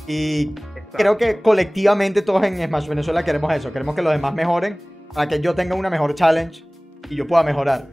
Y Exacto. creo que colectivamente todos en Smash Venezuela queremos eso. Queremos que los demás mejoren para que yo tenga una mejor challenge y yo pueda mejorar.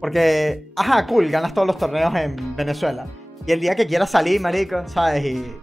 Porque, ajá, cool, ganas todos los torneos en Venezuela. Y el día que quieras salir, marico, ¿sabes? Y,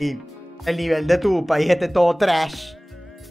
y el nivel de tu país esté todo trash.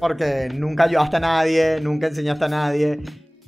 Porque nunca ayudaste a nadie, nunca enseñaste a nadie.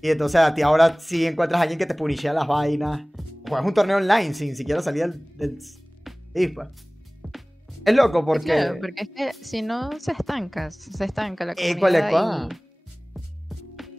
Y entonces a ti ahora sí encuentras a alguien que te punishea las vainas. Juegas un torneo online sin siquiera salir del... del... Sí, pues. Es loco porque... Claro, porque es que si no se estanca, se estanca la comunidad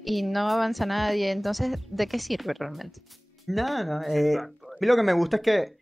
y, y no avanza nadie. Entonces, ¿de qué sirve realmente? No, no. eh, a mí lo que me gusta es que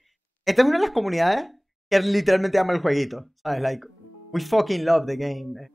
esta es una de las comunidades que literalmente ama el jueguito. ¿Sabes? Like, we fucking love the game.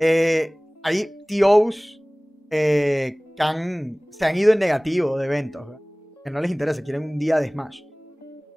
Eh, hay TOs eh, que han- se han ido en negativo de eventos. ¿verdad? Que no les interesa, quieren un día de Smash.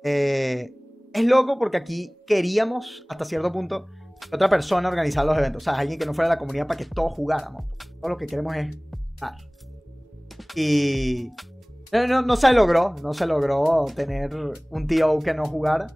Eh, es loco porque aquí queríamos, hasta cierto punto, que otra persona organizar los eventos. O sea, alguien que no fuera de la comunidad para que todos jugáramos. Todo lo que queremos es jugar. Y no, no, no se logró, no se logró tener un TO que no jugara.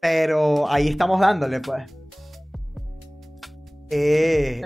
Pero ahí estamos dándole, pues. Eh,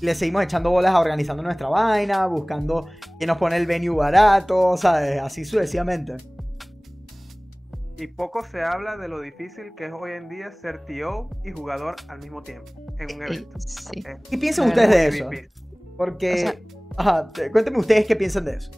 le seguimos echando bolas a organizando nuestra vaina, buscando quién nos pone el venue barato, ¿sabes? Así sucesivamente. Y poco se habla de lo difícil que es hoy en día ser TO y jugador al mismo tiempo en un Y- evento. sí. Es ¿Qué piensan ustedes de eso? difícil. Porque. O sea- ajá, te- cuéntenme ustedes qué piensan de eso.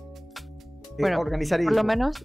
De Bueno, organizar y. Por lo menos,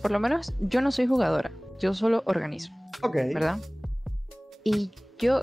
por lo menos yo no soy jugadora, yo solo organizo, Ok. ¿verdad? Y yo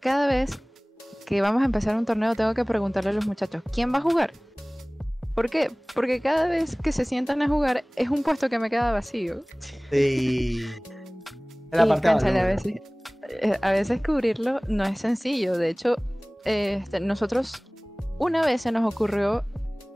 cada vez que vamos a empezar un torneo tengo que preguntarle a los muchachos, ¿quién va a jugar? ¿Por qué? Porque cada vez que se sientan a jugar es un puesto que me queda vacío. Sí. La Y, a veces, eh, a veces cubrirlo no es sencillo. De hecho, este, nosotros una vez se nos ocurrió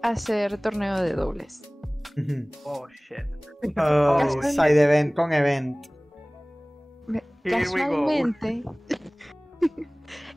hacer torneo de dobles. Oh shit. Oh, side event con event. Here we go. Casualmente,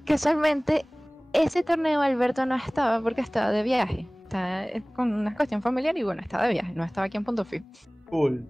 casualmente, ese torneo Alberto no estaba porque estaba de viaje. Estaba eh, con una cuestión familiar y bueno, estaba de viaje, no estaba aquí en Punto Fijo. Cool.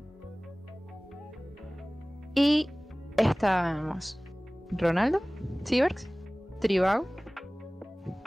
Y estábamos Ronaldo, Cyberx, Tribago,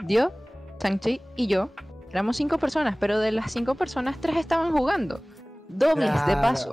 Dio, Sanchi y yo. Éramos cinco personas, pero de las cinco personas, tres estaban jugando. Dobles, de paso.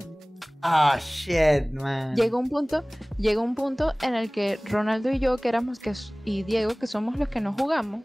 Ah, shit, man. Llegó un punto, llegó un punto en el que Ronaldo y yo, que éramos que y Diego, que somos los que no jugamos,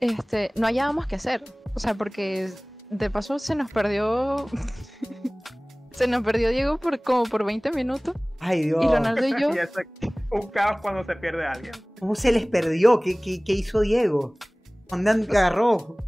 este, no hallábamos qué hacer. O sea, porque de paso se nos perdió. se nos perdió Diego por como por 20 minutos. Ay, Dios. Y Ronaldo y yo. Y eso es un caos cuando se pierde alguien. ¿Cómo se les perdió? ¿Qué, qué, qué hizo Diego? ¿Dónde agarró?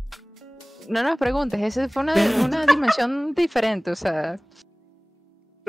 No nos preguntes, esa fue una, una dimensión diferente. O sea,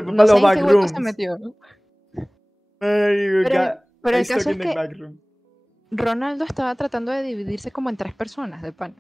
Los hueco backrooms. se metió. Pero, Pero el caso es que backroom. Ronaldo estaba tratando de dividirse como en tres personas de pan.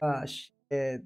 Ah, shit.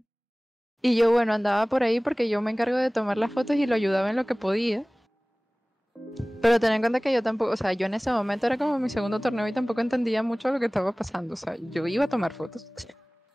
Y yo, bueno, andaba por ahí porque yo me encargo de tomar las fotos y lo ayudaba en lo que podía. Pero ten en cuenta que yo tampoco, o sea, yo en ese momento era como mi segundo torneo y tampoco entendía mucho lo que estaba pasando. O sea, yo iba a tomar fotos.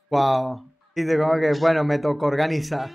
Wow. Y te como que, bueno, me tocó organizar.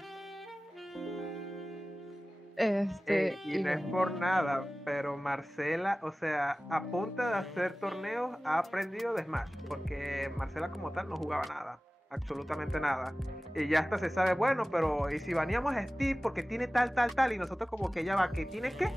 Este, Eh, y y no es por nada, pero Marcela, o sea, a punta de hacer torneos ha aprendido de Smash, porque Marcela como tal no jugaba nada, absolutamente nada. Y ya hasta se sabe, bueno, pero ¿y si baneamos a Steve porque tiene tal, tal, tal? Y nosotros como que ya va, ¿que tiene qué?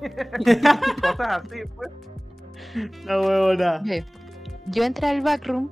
Cosas así, pues. La huevona. Yo entré al backroom.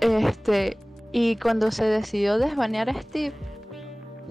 Este. Y cuando se decidió desbanear a Steve,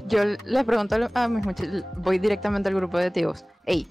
yo le pregunto a mis muchachos, voy directamente al grupo de tíos, hey,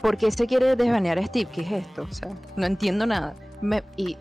¿por qué se quiere desbanear a Steve? ¿Qué es esto? O sea, no entiendo nada. Me- y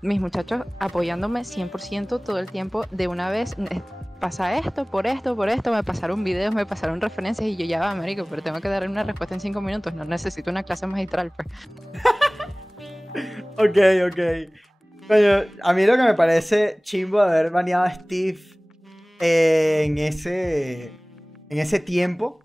mis muchachos apoyándome 100% todo el tiempo, de una vez, eh, pasa esto, por esto, por esto, me pasaron videos, me pasaron referencias y yo ya va, marico, pero tengo que darle una respuesta en 5 minutos, no necesito una clase magistral, pues. Ok, ok. Coño, a mí lo que me parece chimbo de haber baneado a Steve eh, en ese. En ese tiempo.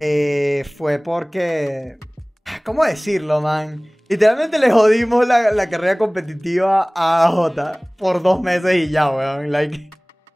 eh, fue porque. ¿Cómo decirlo, man? Literalmente le jodimos la, la carrera competitiva a J por dos meses y ya, weón. Like.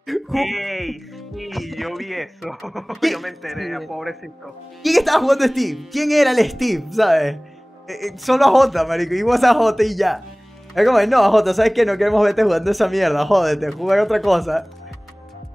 ¡Ey! Sí, yo vi eso. yo me enteré, Sí. pobrecito. ¿Quién estaba jugando Steve? ¿Quién era el Steve? ¿Sabes? Eh, eh, solo a J, marico. Vos a J y ya. Es como, no, J, ¿sabes qué? No queremos verte jugando esa mierda. Jódete, juega otra cosa.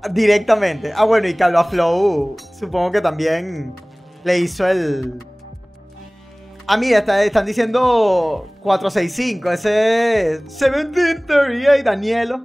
Directamente. Ah, bueno, y Calva Flow, supongo que también le hizo el. Ah, mira, está- están diciendo 465. Ese es 1738, Danielo.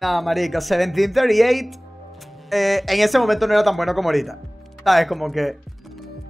Nah, marico, 1738. eh, en ese momento no era tan bueno como ahorita. ¿Sabes? Como que.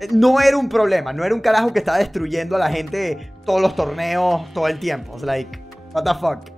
eh, No era un problema, no era un carajo que estaba destruyendo a la gente todos los torneos, todo el tiempo. Sea, like, what the fuck.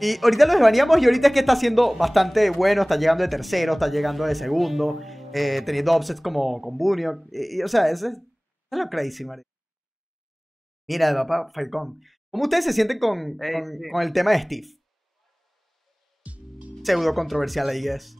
Y ahorita lo desbaneamos y ahorita es que está siendo bastante bueno, está llegando de tercero, está llegando de segundo, eh, teniendo offsets como con Bunio. Y, y, o sea, eso es, es lo crazy, marico. Mira, el papá Falcón. ¿Cómo ustedes se sienten con, con, sí. con el tema de Steve? Pseudo controversial, I guess.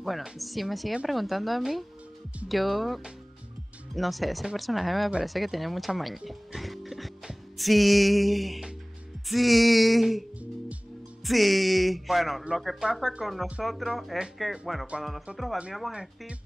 Bueno, si me siguen preguntando a mí, yo no sé, ese personaje me parece que tiene mucha maña. Sí. Sí. Sí. Bueno, lo que pasa con nosotros es que, bueno, cuando nosotros baneamos a Steve,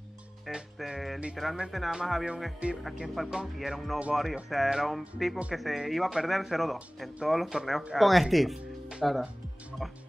este, literalmente nada más había un Steve aquí en Falcón y era un nobody, o sea, era un tipo que se iba a perder 0-2 en todos los torneos. que Con Steve. Claro.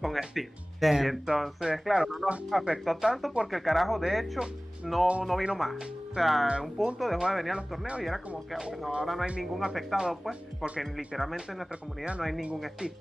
Con Steve. Y entonces, claro, no nos afectó tanto porque el carajo, de hecho, no, no vino más. O sea, un punto dejó de venir a los torneos y era como que, ah, bueno, ahora no hay ningún afectado, pues, porque literalmente en nuestra comunidad no hay ningún Steve.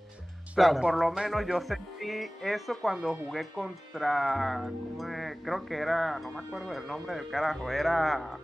Pero Claro. por lo menos yo sentí eso cuando jugué contra, ¿cómo es? creo que era, no me acuerdo del nombre del carajo, era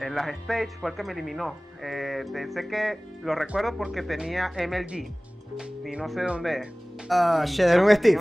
en las stage, fue el que me eliminó. Eh, pensé que lo recuerdo porque tenía MLG y no sé dónde es. Ah, shit, era un Steve.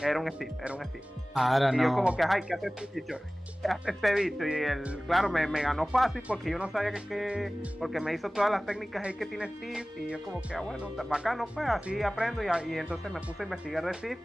Era un Steve, era un Steve. Ahora Y no. yo como que, ay, ¿qué hace este bicho? ¿Qué hace este bicho? Y él, claro, me, me ganó fácil porque yo no sabía que, que- porque me hizo todas las técnicas ahí que tiene Steve y yo como que, ah, bueno, bacano, pues, así aprendo y, y entonces me puse a investigar de Steve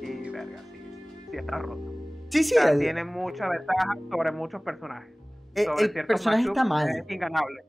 y, verga, sí, sí está roto. Sí, sí, O sea, el, tiene mucha ventaja sobre muchos personajes. el- Sobre el personaje está mal. Es inganable.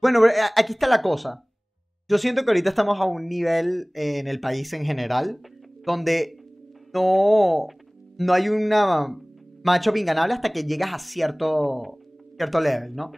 Bueno, pero, eh, aquí está la cosa. Yo siento que ahorita estamos a un nivel eh, en el país en general donde no, no hay una matchup inganable hasta que llegas a cierto, cierto level, ¿no?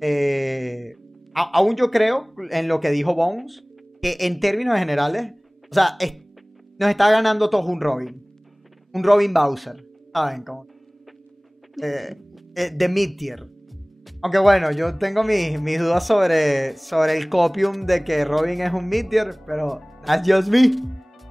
Eh, aún yo creo en lo que dijo Bones, que en términos generales, o sea, nos está ganando todos un Robin. Un Robin Bowser, ¿saben? Como, eh, eh, de mid-tier. Aunque bueno, yo tengo mis, mis dudas sobre, sobre el copium de que Robin es un mid-tier, pero that's just me.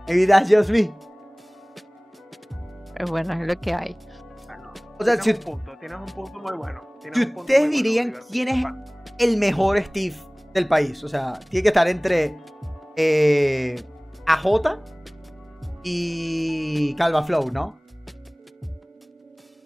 Maybe that's just me. Pero bueno, es lo que hay. Bueno, O sea, tienes si, un punto, tienes un punto muy bueno. si un punto ustedes muy dirían quién es el mejor Steve del país, o sea, tiene que estar entre eh, AJ y Calva Flow, ¿no?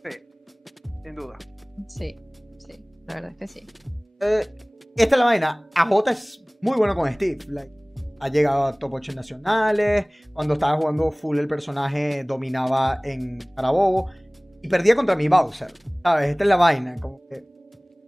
Sí, sin duda. Sí, sí, la verdad es que sí. Eh, esta es la vaina. AJ es muy bueno con Steve. like, ha llegado a top 8 nacionales. Cuando estaba jugando full el personaje dominaba en Carabobo. Y perdía contra mi Bowser. ¿Sabes? Esta es la vaina. Como que.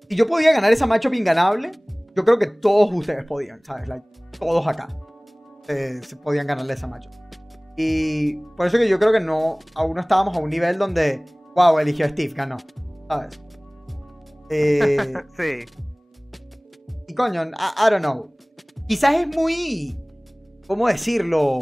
Si yo podía ganar esa matchup inganable, yo creo que todos ustedes podían. ¿Sabes? Like, todos acá. eh, se podían ganarle esa matchup. Y por eso que yo creo que no, aún no estábamos a un nivel donde, wow, eligió a Steve, ganó. ¿Sabes? Eh, Sí. y coño, I, I don't know. Quizás es muy, ¿cómo decirlo?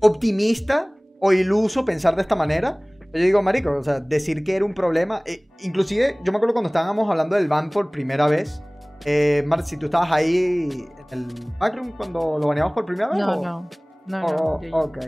Optimista o iluso pensar de esta manera. Yo digo, marico, o sea, decir que era un problema. eh, inclusive, yo me acuerdo cuando estábamos hablando del ban por primera vez. Eh, Mar, si tú estabas ahí en el backroom cuando lo baneamos por primera vez. No, o- no. No, Oh, no. ok.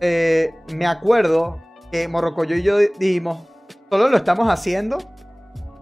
Eh, me acuerdo que Morrocoyo y yo dijimos, solo lo estamos haciendo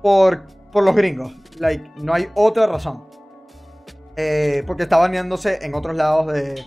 por, por los gringos. Like, no hay otra razón. Eh, porque está baneándose en otros lados del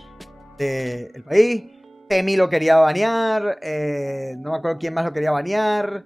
de, el país. Temi lo quería banear. eh, no me acuerdo quién más lo quería banear.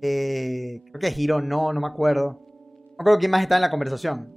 eh, creo que Hiro no, no me acuerdo. No me acuerdo quién más está en la conversación.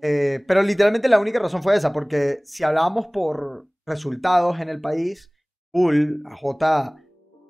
Pero literalmente la única razón fue esa, porque si hablábamos por resultados en el país, Bull, AJ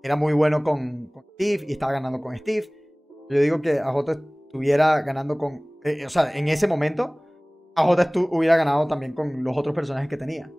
era muy bueno con, Steve y estaba ganando con Steve. Yo digo que AJ estuviera ganando con. o sea, en ese momento, AJ hubiera ganado también con los otros personajes que tenía.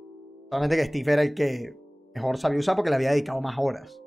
Solamente que Steve era el que mejor sabía usar porque le había dedicado más horas.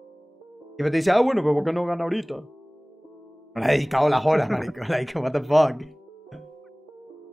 Y me te dice, ah, bueno, pero ¿por qué no gana ahorita? No le ha dedicado las horas, marico. Like, what the fuck.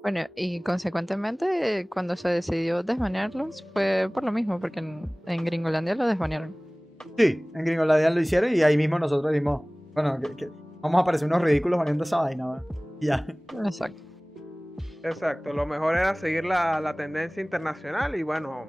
Bueno, y consecuentemente, cuando se decidió desbanearlos, fue por lo mismo, porque en, en Gringolandia lo desbanearon. Sí, en Gringolandia lo hicieron y ahí mismo nosotros dijimos, bueno, que, que vamos a parecer unos ridículos poniendo esa vaina, ¿verdad? Y ya. Exacto. Exacto, lo mejor era seguir la, la tendencia internacional y bueno,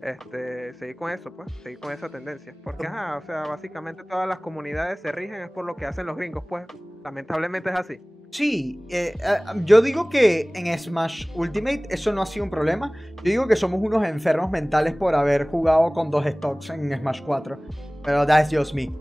este, seguir con eso, pues, seguir con esa tendencia. Porque, ajá, o sea, básicamente todas las comunidades se rigen es por lo que hacen los gringos, pues, lamentablemente es así. Sí, eh, eh, yo digo que en Smash Ultimate eso no ha sido un problema. Yo digo que somos unos enfermos mentales por haber jugado con dos stocks en Smash 4. Pero that's just me.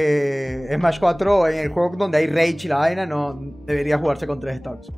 Eh, Smash 4, en el juego donde hay Rage y la vaina, no debería jugarse con tres stocks.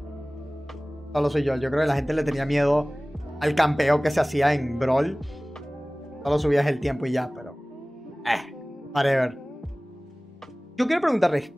Solo soy yo. Yo creo que la gente le tenía miedo al campeo que se hacía en Brawl. Solo subías el tiempo y ya, pero. Eh, whatever. Yo quiero preguntarles,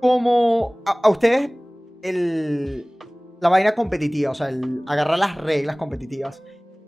¿cómo a, ustedes el, la vaina competitiva, o sea, el agarrar las reglas competitivas,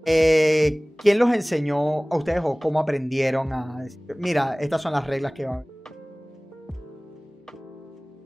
eh, ¿quién los enseñó a ustedes o cómo aprendieron a decir, mira, estas son las reglas que van?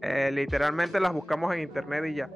Eh, literalmente las buscamos en internet y ya.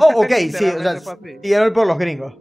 Oh, ok, sí, o sea, siguieron por los gringos.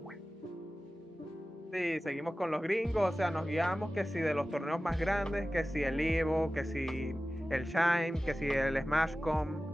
Sí, seguimos con los gringos, o sea, nos guiamos que si de los torneos más grandes, que si el Evo, que si el Shine, que si el Smashcom,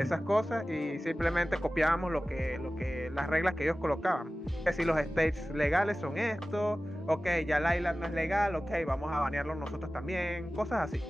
esas cosas y simplemente copiábamos lo que, lo que, las reglas que ellos colocaban. Que si los states legales son esto, ok, ya el island no es legal, ok, vamos a banearlo nosotros también, cosas así.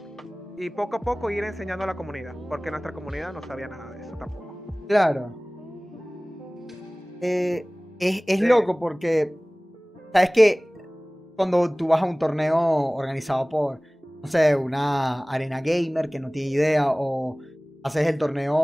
Y poco a poco ir enseñando a la comunidad, porque nuestra comunidad no sabía nada de eso tampoco. Claro. Eh, es, es Sí. loco porque, ¿sabes que Cuando tú vas a un torneo organizado por, no sé, una arena gamer que no tiene idea, o haces el torneo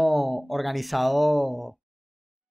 organizado,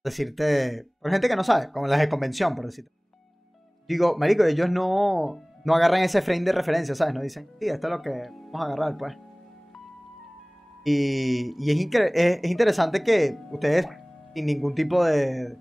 decirte, por gente que no sabe, como las de convención, por decirte. Digo, marico, ellos no, no agarran ese frame de referencia, ¿sabes? No dicen, sí, esto es lo que vamos a agarrar, pues. Y, y es, es- es interesante que ustedes, sin ningún tipo de,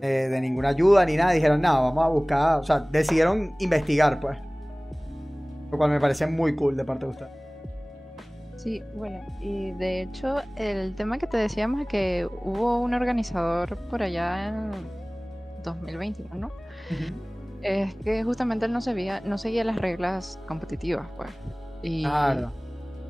de, de ninguna ayuda ni nada, dijeron, nada, vamos a buscar, o sea, decidieron investigar, pues. Lo cual me parece muy cool de parte de ustedes. Sí, bueno, y de hecho el tema que te decíamos es que hubo un organizador por allá en 2021, ¿no? Es que justamente él no seguía, no seguía las reglas competitivas, pues. Y, Claro.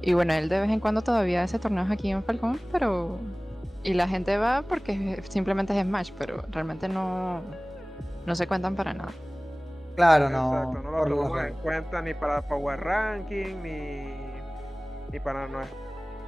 Y bueno, él de vez en cuando todavía hace torneos aquí en Falcón, pero... Y la gente va porque simplemente es Smash, pero realmente no, no se cuentan para nada. Claro, no. Exacto, no lo tomamos en cuenta ni para Power Ranking, ni, ni para no,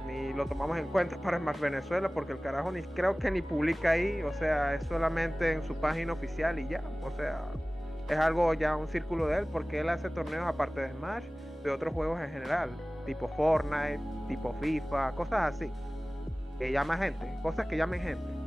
ni lo tomamos en cuenta para Smash Venezuela, porque el carajo ni creo que ni publica ahí, o sea, es solamente en su página oficial y ya, o sea, es algo ya un círculo de él, porque él hace torneos aparte de Smash, de otros juegos en general, tipo Fortnite, tipo FIFA, cosas así, que llama gente, cosas que llamen gente.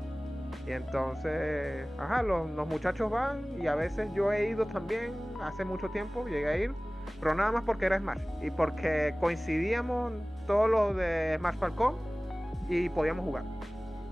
Y entonces, ajá, los, muchachos van y a veces yo he ido también, hace mucho tiempo llegué a ir, pero nada más porque era Smash y porque coincidíamos todos los de Smash Falcón y podíamos jugar.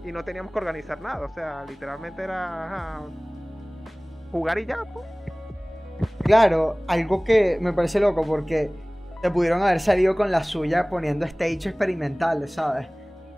Y no teníamos que organizar nada, o sea, literalmente era jugar y ya, pues. claro, algo que me parece loco porque se pudieron haber salido con la suya poniendo stage experimentales, ¿sabes?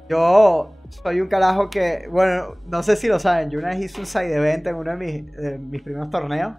Yo soy un carajo que, bueno, no sé si lo saben, yo una vez hice un side event en uno de mis, mis primeros torneos.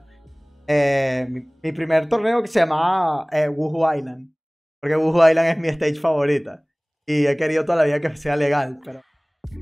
Eh, mi, mi primer torneo que se llamaba eh, Woohoo Island. Porque Woohoo Island es mi stage favorita. Y he querido toda la vida que sea legal, pero,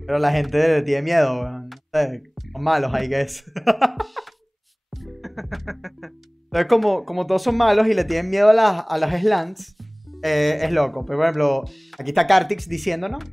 pero la gente tiene miedo. No sé, son malos, I guess. Entonces, como, como todos son malos y le tienen miedo a las, a las slants, eh, es loco. Pero, por ejemplo, aquí está Kartix diciéndonos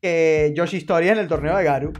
que Yoshi Story en el torneo de Garu.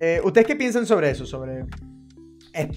Eh, ¿Ustedes qué piensan sobre eso? Sobre eh,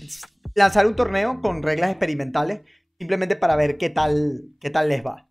lanzar un torneo con reglas experimentales simplemente para ver qué tal, qué tal les va.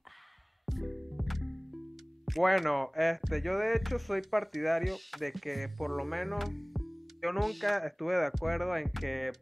Bueno, este, yo de hecho soy partidario de que por lo menos yo nunca estuve de acuerdo en que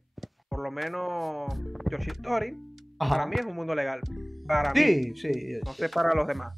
por lo menos Yoshi Story Ajá. para mí es un mundo legal. Para mí, Sí, sí. no sé para los demás.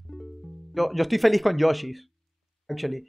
Yo, yo estoy feliz con Yoshi's. Actually.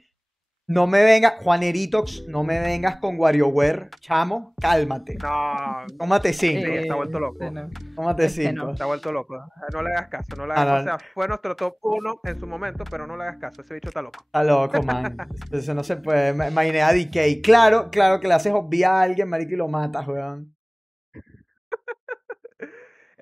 No me vengas, Juaneritox, no me vengas con WarioWare. Chamo, cálmate. No, Tómate Sí, cinco. está vuelto loco. este no. Tómate es que no. cinco. está vuelto loco. No le hagas caso, no le Ah, hagas no. O sea, fue nuestro top 1 en su momento, pero no le hagas caso. Ese bicho está loco. Está loco, man. Eso no se puede. Me imaginé a DK. Claro, claro que le haces obviar a alguien, marico, y lo matas, weón.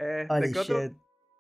Este.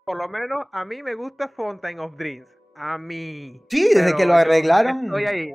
Por lo menos a mí me gusta Fountain of Dreams. A mí. Sí, desde Pero que lo arreglaron. Estoy ahí.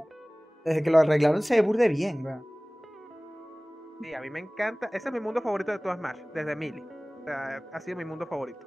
Desde que lo arreglaron se burde bien, weón. Sí, a mí me encanta. Ese es mi mundo favorito de todo Smash, desde Melee. O sea, ha sido mi mundo favorito.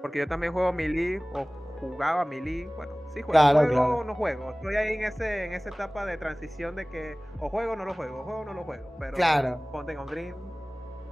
Porque yo también juego Melee o jugaba Melee. Bueno, sí juego, Claro, juego claro. o no juego. Estoy ahí en ese en esa etapa de transición de que o juego o no lo juego, o juego o no lo juego. Pero Claro. Fountain of Dream,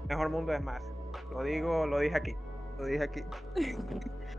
mejor mundo de Smash. Lo digo, lo dije aquí. Lo dije aquí.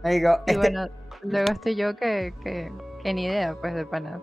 Y este- bueno, luego estoy yo que, que, que ni idea, pues, de pana.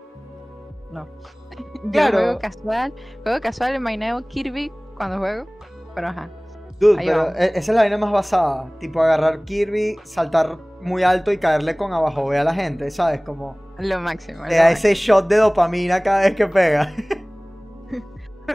No. Yo Claro. juego casual, juego casual y maineo Kirby cuando juego, pero ajá. Dude, Ahí pero e- esa es la vaina más basada. Tipo, agarrar Kirby, saltar muy alto y caerle con abajo ve a la gente, ¿sabes? Como Lo máximo. te lo da máximo. ese shot de dopamina cada vez que pega.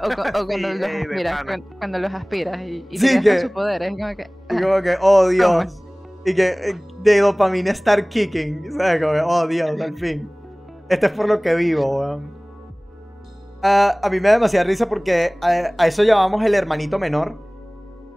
O, cu- o cuando Sí, los ey, de aspiras, pana. cuan- cuando los aspiras y, y Sí, que- su poder, es como que. Ah, como que, oh Dios. Y que eh, de dopamina start kicking. ¿Sabes? Como que, oh Dios, al fin. Esto es por lo que vivo, weón. Ah, a mí me da demasiada risa porque a, a eso llamamos el hermanito menor.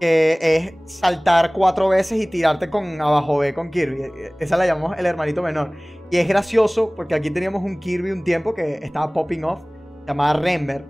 Que es saltar cuatro veces y tirarte con abajo B con Kirby. Eh, Esa la llamamos el hermanito menor. Y es gracioso porque aquí teníamos un Kirby un tiempo que estaba popping off. Llamada Rember.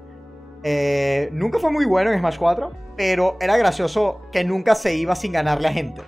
Eh, nunca fue muy bueno en Smash 4. Pero era gracioso que nunca se iba sin ganarle a gente.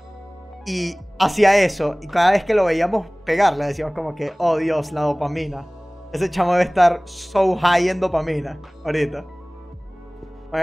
Y hacía eso. Y cada vez que lo veíamos pegar, le decíamos como que, oh Dios, la dopamina. Ese chamo debe estar so high en dopamina ahorita.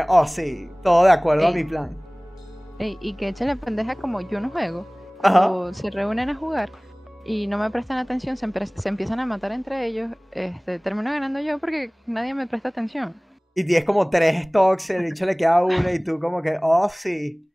Oh, sí, todo de acuerdo a Ey. mi plan. ey, y que echen la pendeja como yo no juego. O se reúnen a jugar y no me prestan atención, se empiezan a matar entre ellos. Este, termino ganando yo porque nadie me presta atención. Y tienes como tres stocks, el bicho le queda uno y tú como que, oh, sí.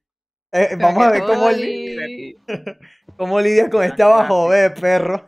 Eh, vamos a ver cómo, cómo lidias con este abajo, ve, perro.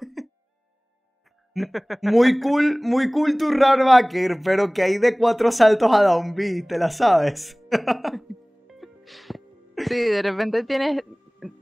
Muy cool, muy cool tu Rarbacker, pero que hay de cuatro saltos a down B, ¿te la sabes? Sí, de repente tienes,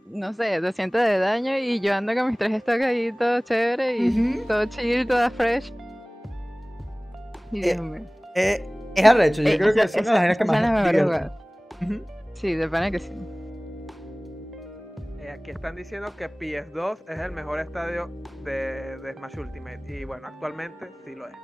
no sé, 200 de daño y yo ando con mis tres stocks ahí todo chévere y Ujú. todo chill, toda fresh. Y Eh, mío. Eh, es arrecho, yo Ey, creo que es una de las vainas que más es. Ujú. Sí, de pana que sí. Eh, aquí están diciendo que PS2 es el mejor estadio de, de Smash Ultimate. Y bueno, actualmente sí lo es.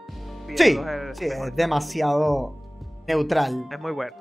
Sí, PS2 es el sí, es demasiado neutral. Es muy bueno.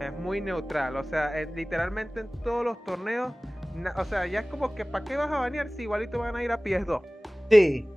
Es muy neutral. O sea, es literalmente en todos los torneos. na- o sea, ya es como que ¿para qué vas a banear si igualito van a ir a PS2? Sí.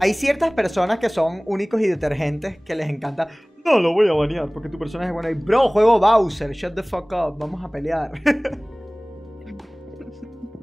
Hay ciertas personas que son únicos y detergentes que les encanta. No lo voy a banear porque tu personaje es bueno. Bro, juego Bowser, shut the fuck up, vamos a pelear.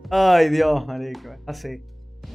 Ay, Dios, marico, así.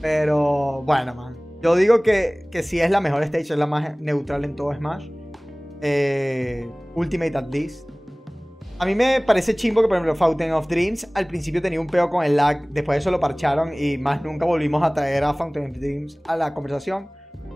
Pero bueno, man. Yo digo que, que sí es la mejor stage, es la más neutral en todo Smash. Eh, Ultimate at least. A mí me parece chimbo que, por ejemplo, Fountain of Dreams al principio tenía un peo con el lag, después de eso lo parcharon y más nunca volvimos a traer a Fountain of Dreams a la conversación.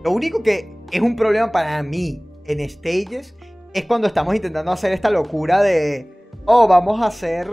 Lo único que es un problema para mí en stages es cuando estamos intentando hacer esta locura de, oh, vamos a hacer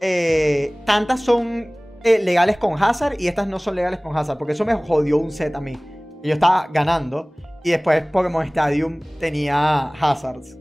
eh, tantas son eh, legales con Hazard y estas no son legales con Hazard, porque eso me jodió un set a mí. Yo estaba ganando y después Pokémon Stadium tenía Hazards.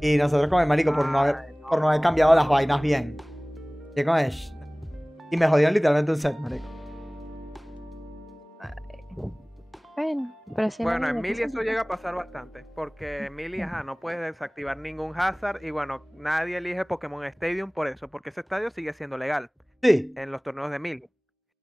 Y nosotros como el marico por no haber, por no haber cambiado las vainas bien. ¿Qué con eso? Y me jodieron literalmente un set, marico. Bueno, pero Bueno, no, en Mili eso llega a pasar bastante, porque en Mili, ajá, no puedes desactivar ningún hazard y bueno, nadie elige Pokémon Stadium por eso, porque ese estadio sigue siendo legal Sí, en los torneos de Mili.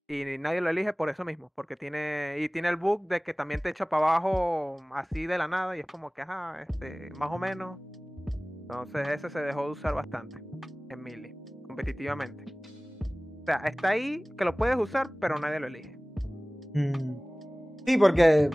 Y nadie lo elige por eso mismo, porque tiene y tiene el bug de que también te echa para abajo así de la nada y es como que, ajá, este, más o menos. Entonces ese se dejó de usar bastante en Mili, competitivamente. O sea, está ahí que lo puedes usar, pero nadie lo elige. Mm. Sí, porque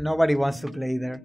nobody wants to play there.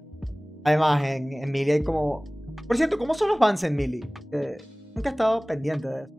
Además, en, en Melee hay como... Por cierto, ¿cómo son los bans en Melee? Eh, nunca he estado pendiente de eso.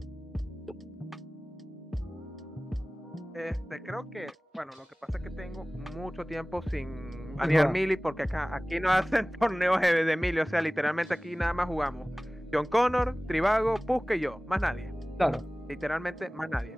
Este, creo que, bueno, lo que pasa es que tengo mucho tiempo sin banear. Mili porque acá, aquí no hacen torneos de, Mili, o sea, literalmente aquí nada más jugamos John Connor, Trivago, Puske y yo, más nadie, Claro. literalmente más nadie.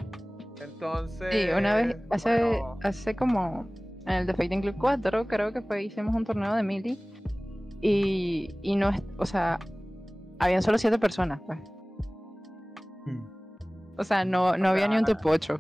Entonces, Sí, una vez, hace, bueno, hace como en el The Fighting Club 4, creo que fue, hicimos un torneo de Mili. Y, y no, o sea, habían solo siete personas, pues. hmm. O sea, no, no había ni un ah. top 8.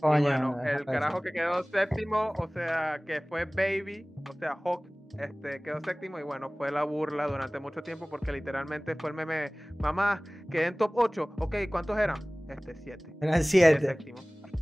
Bueno, el carajo que quedó séptimo, o sea, que fue Baby, o sea, Hawk, este, quedó séptimo y bueno, fue la burla durante mucho tiempo porque literalmente fue el meme, mamá, quedé en top 8, ok, ¿cuántos eran? Este, 7. Eran 7.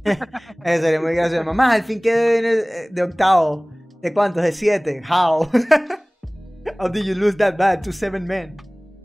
Eso sería muy gracioso. Mamá, al fin quedé el- eh, de octavo. ¿De cuántos? De siete. How? How did you lose that bad to seven men?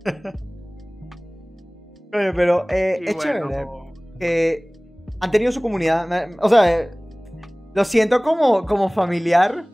Bueno, pero eh, es chévere. bueno, que han tenido su comunidad. O sea, eh, lo siento como, como familiar.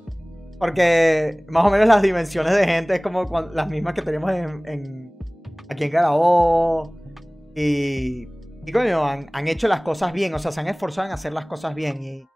Porque más o menos las dimensiones de gente es como las mismas que tenemos en, en- aquí en Carabobo. Y, y coño, han, han hecho las cosas bien. O sea, se han esforzado en hacer las cosas bien. Y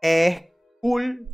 es cool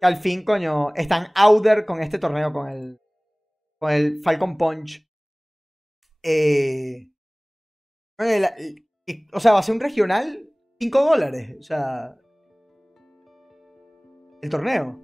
que al fin, coño, están out there con este torneo, con el, con el Falcon Punch. Eh, la- y- o sea, va a ser un regional 5 dólares. O sea. El torneo.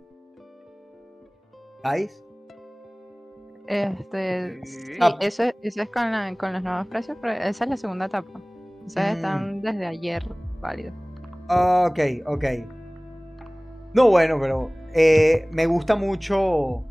¿Guys? Este, Sí. sí, eso, es- eso es con, la- con los nuevos precios, pero esa es la segunda etapa. O sea, Mm. están desde ayer válidos. Ok, ok. No, bueno, pero eh, me gusta mucho.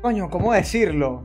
Coño, ¿cómo decirlo?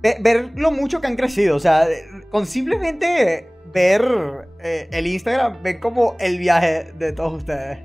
Ve- ver lo mucho que han crecido. O sea, con simplemente ver eh, el Instagram, ven como el viaje de todos ustedes.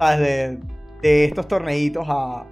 De, de estos torneitos a,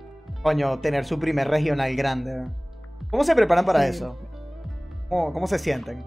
coño, tener su primer regional grande. ¿Cómo se preparan para Sí. eso? ¿Cómo, cómo se sienten?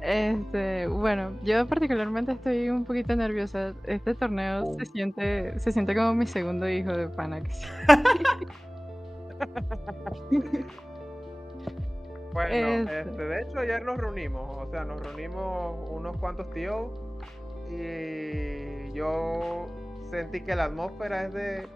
Este, bueno, yo particularmente estoy un poquito nerviosa. Este torneo se siente, se siente como mi segundo hijo de Panax. Bueno, Este. este, de hecho ayer nos reunimos, o sea, nos reunimos unos cuantos tíos y yo sentí que la atmósfera es de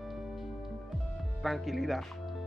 tranquilidad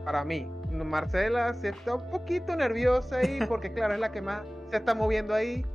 para mí. Marcela sí está un poquito nerviosa ahí porque claro, es la que más se está moviendo ahí,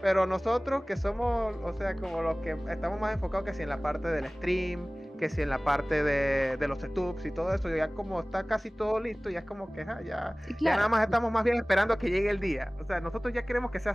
pero nosotros que somos, o sea, como los que estamos más enfocados que si en la parte del stream, que si en la parte de, de los setups y todo eso, ya como está casi todo listo, ya es como que ah, ya nada más estamos más bien esperando a que llegue el día. O sea, nosotros ya queremos que sea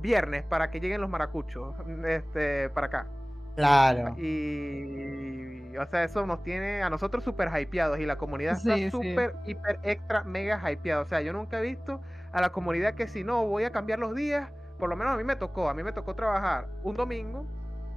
viernes para que lleguen los maracuchos este, para acá. Claro. Y, o sea, eso nos tiene a nosotros súper hypeados y la comunidad Sí, está súper, hiper, extra, mega hypeada. O sea, yo nunca he visto a la comunidad que si no voy a cambiar los días, por lo menos a mí me tocó, a mí me tocó trabajar un domingo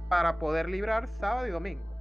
para poder librar sábado y domingo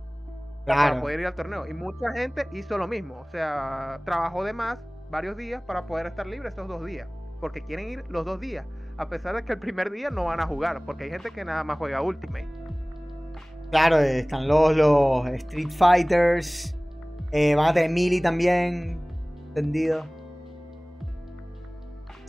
para poder ir al torneo. Y mucha gente hizo lo mismo. O sea, trabajó de más varios días para poder estar libre esos dos días. Porque quieren ir los dos días. A pesar de que el primer día no van a jugar. Porque hay gente que nada más juega Ultimate. Claro, están los, los Street Fighters. eh, van a tener Melee también. Entendido.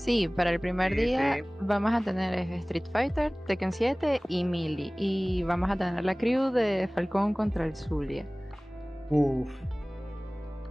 Sí, para el primer Sí, día sí. vamos a tener eh, Street Fighter, Tekken 7 y Melee. Y vamos a tener la crew de Falcón contra el Zulia. Uf.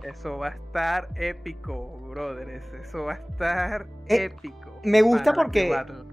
Eso va a estar épico, brothers. Eso va a estar Eh, épico. me gusta porque-.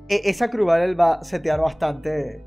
E- esa crew battle va a setear bastante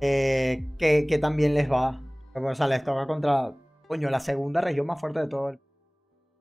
eh, que, que también les va. O sea, les toca contra, coño, la segunda región más fuerte de todo el...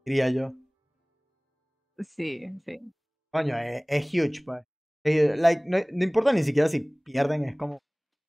Diría yo. Sí, sí. Coño, es, es huge, pues. Eh, like, no, no importa ni siquiera si pierden, es como...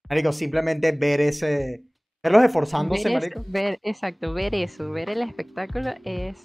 Marico, simplemente ver ese... Verlos esforzándose, ver, marico. eso- ver- exacto, ver eso, ver el espectáculo es,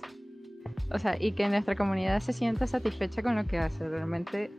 o sea, y que nuestra comunidad se sienta satisfecha con lo que hace, realmente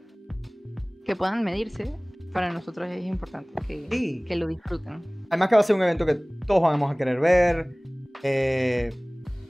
que puedan medirse, para nosotros es importante, que, Sí. que lo disfruten. Además que va a ser un evento que todos vamos a querer ver. eh,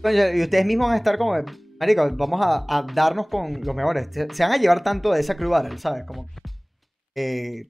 coño, y ustedes mismos van a estar como, marico, vamos a, darnos con los mejores. Se, van a llevar tanto de esa crew ¿sabes? Como, eh,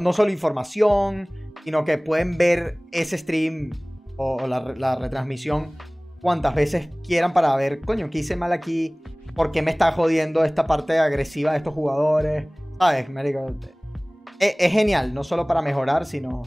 no, solo información, sino que pueden ver ese stream o, o la, re- la retransmisión cuantas veces quieran para ver, coño, ¿qué hice mal aquí? ¿Por qué me está jodiendo esta parte agresiva de estos jugadores? ¿Sabes, marico? Es, es genial, no solo para mejorar, sino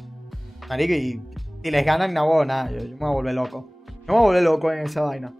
Marico, y si les ganan, no nada. Yo, yo me voy a volver loco. Yo me voy a volver loco en esa vaina.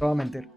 No voy a mentir.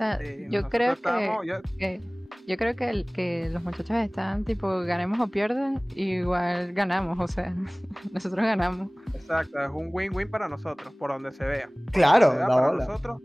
O sea, Sí, yo creo que, estamos- yo- que- yo creo que, el- que los muchachos están tipo ganemos o pierdan, igual ganamos, o sea, nosotros ganamos. Exacto, es un win-win para nosotros, por donde se vea. Claro, Se vea la para bola. nosotros.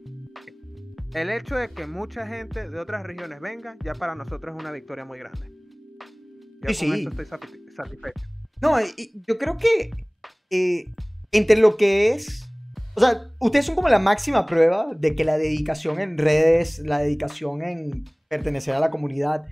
El hecho de que mucha gente de otras regiones venga, ya para nosotros es una victoria muy grande. Yo Sí, con sí. eso estoy sati- satisfecho. No, y- y yo creo que eh, entre lo que es. O sea, ustedes son como la máxima prueba de que la dedicación en redes, la dedicación en pertenecer a la comunidad,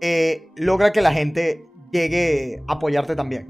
eh, logra que la gente llegue a apoyarte también.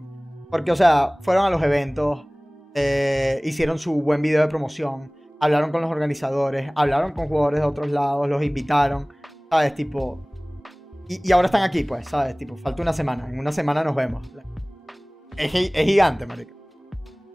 Porque, o sea, fueron a los eventos, eh, hicieron su buen video de promoción, hablaron con los organizadores, hablaron con jugadores de otros lados, los invitaron, ¿sabes? Tipo. Y, y ahora están aquí, pues, ¿sabes? Tipo, falta una semana. En una semana nos vemos. Es, es gigante, marico.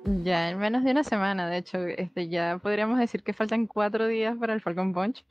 Ya en menos de una semana, de hecho, este, ya podríamos decir que faltan cuatro días para el Falcon Punch.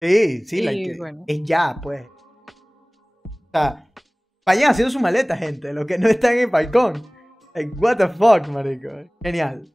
Sí, sí, Y like, bueno. es ya, pues. O sea, vayan haciendo su maleta, gente, los que no están en Falcón. Like, what the fuck, marico. Genial.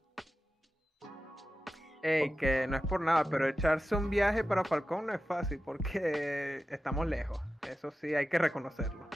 Ey, que no es por nada, pero echarse un viaje para Falcón no es fácil porque estamos lejos. Eso sí, hay que reconocerlo.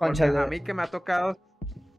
A mí que me ha tocado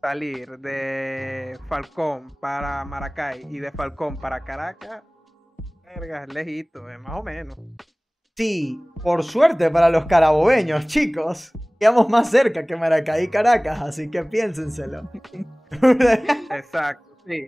salir de Falcón para Maracay y de Falcón para Caracas, verga, es lejito, es más o menos. Sí, por suerte para los carabobeños, chicos. Quedamos más cerca que Maracay y Caracas, así que piénsenselo. Exacto, sí.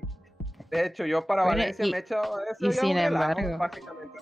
De hecho, yo para Bueno, Valencia y- me he echado eso y sin embargo. básicamente.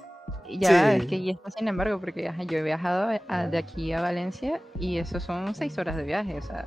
Ya, Sí. es que ya está sin embargo, porque ajá, yo he viajado a- a- de aquí a Valencia y eso son seis horas de viaje, o sea,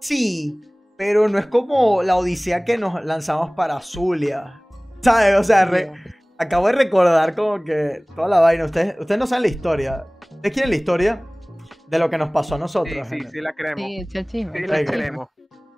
Sí, pero no es como la odisea que nos lanzamos para Zulia. ¿Sabes? O sea, re- acabo de recordar como que toda la vaina. Ustedes, ustedes no saben la historia. ¿Ustedes quieren la historia de lo que nos pasó a Sí, nosotros? sí, gente? sí la queremos. sí. Sí la.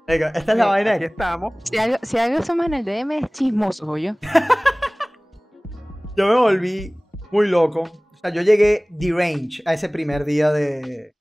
Venga, esta es la Sí, vaina. Aquí estamos. Si algo, si algo somos en el DM es chismoso, yo. Yo me volví muy loco. O sea, yo llegué range a ese primer día de,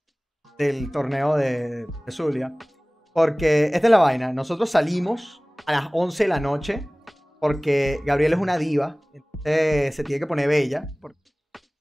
del torneo de, de Zulia. Porque esta es la vaina. Nosotros salimos a las 11 de la noche. Porque Gabriel es una diva. Entonces se tiene que poner bella. Porque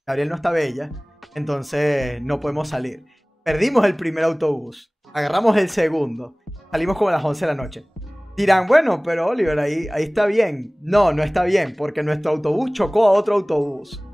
Gabriel no está bella. Entonces no podemos salir. Perdimos el primer autobús. Agarramos el segundo. Salimos como a las 11 de la noche. Dirán, bueno, pero Oliver, ahí, ahí está bien. No, no está bien, porque nuestro autobús chocó a otro autobús.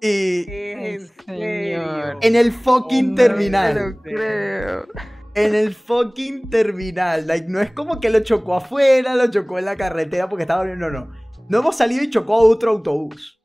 Y En señor. serio. en el fucking Oh, terminal. no creo. En el fucking terminal. Like, no es como que lo chocó afuera, lo chocó en la carretera porque estaba bien. No, no. No hemos salido y chocó a otro autobús.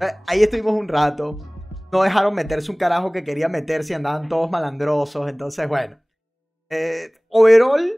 Eh, Ahí estuvimos un rato. No dejaron meterse un carajo que quería meterse y andaban todos malandrosos. Entonces, bueno. Eh, overall,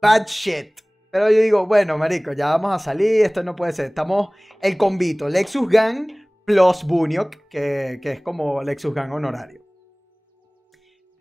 bad shit. Pero yo digo, bueno, marico, ya vamos a salir. Esto no puede ser. Estamos el convito. Lexus Gang plus Bunyok, que, que es como Lexus Gang honorario.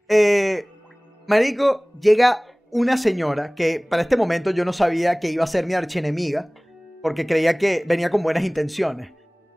Eh, marico, llega una señora que para este momento yo no sabía que iba a ser mi archienemiga. Porque creía que venía con buenas intenciones.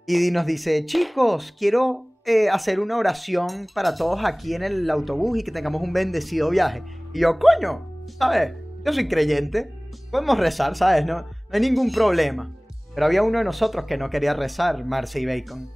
Y nos dice, chicos, quiero eh, hacer una oración para todos aquí en el autobús y que tengamos un bendecido viaje. Y yo, coño, ¿sabes? Yo soy creyente. Podemos rezar, ¿sabes? No, no hay ningún problema. Pero había uno de nosotros que no quería rezar, Marcy Bacon.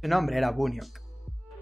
Su nombre era Bunyok.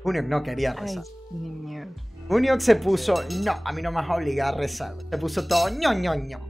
Bunyok no quería Ay, rezar. señor. Bunyok se puso, no, a mí no me vas a obligar a rezar. Se puso todo ño, ño, ño.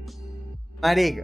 Marico,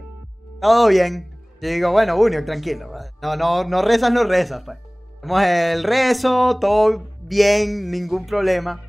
todo bien. Yo digo, bueno, Bunyok, tranquilo. No, no, no rezas, no rezas, pues. Hacemos el rezo, todo bien, ningún problema.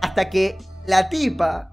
Hasta que la tipa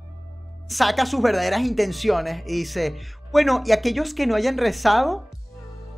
saca sus verdaderas intenciones y dice, bueno, y aquellos que no hayan rezado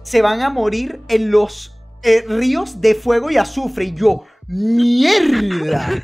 se van a morir en los eh, ríos de fuego y azufre. Y yo, mierda.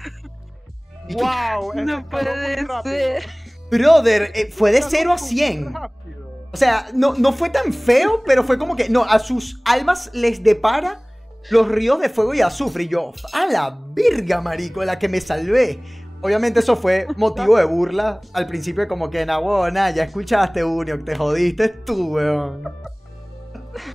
¡Wow! eso No puede ser. Brother, eh, fue de escaló 0 a muy 100. rápido. O sea, no, no fue tan feo, pero fue como que, no, a sus almas les depara los ríos de fuego y azufre. Y yo, a la virga, marico, la que me salvé. Obviamente eso fue motivo de burla al principio, como que, na, nah, ya escuchaste, Unio, te jodiste tú, weón.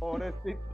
Pobrecito.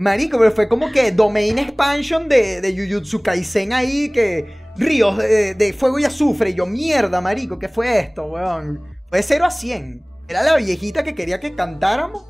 Marico, pero fue como que domain expansion de, de Jujutsu Kaisen ahí, que ríos de, de fuego y azufre. Y yo, mierda, marico, ¿qué fue esto, weón? Fue 0 a 100. Era la viejita que quería que cantáramos.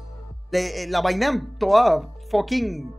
De- eh, la vaina toda fucking,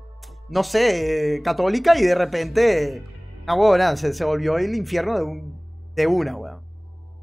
no sé, eh, católica y de repente, ah, weón, se, se volvió el infierno de, un, de una, weón.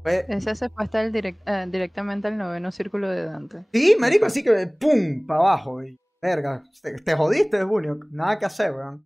Fue- Ese se fue hasta el direct- eh, directamente al noveno círculo de Dante. Sí, marico, así que pum, para abajo. Y, verga, te, te jodiste, Bunio. Nada que hacer, weón.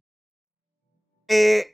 Eh,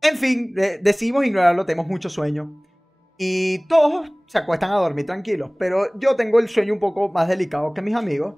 en fin, de- decidimos ignorarlo, tenemos mucho sueño. Y todos se acuestan a dormir tranquilos. Pero yo tengo el sueño un poco más delicado que mis amigos.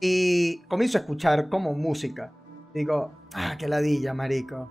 Y comienzo a escuchar como música. Digo, ah, qué ladilla, marico.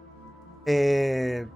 Eh,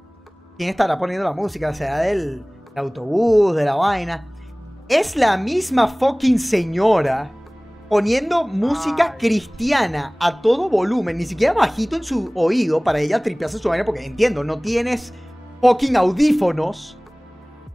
¿Quién estará poniendo la música? ¿Será del, del autobús, de la vaina? Es la misma fucking señora poniendo música Ay. cristiana a todo volumen, ni siquiera bajito en su oído para ella tripearse su vaina, porque entiendo, no tienes fucking audífonos.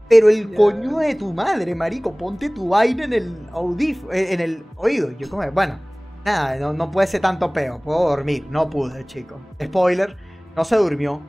Pero el coño de tu madre, marico, ponte tu vaina en el audífono, en el oído. Yo como, bueno, nada, no, no puede ser tanto peo, puedo dormir. No pude, chico. Spoiler, no se durmió.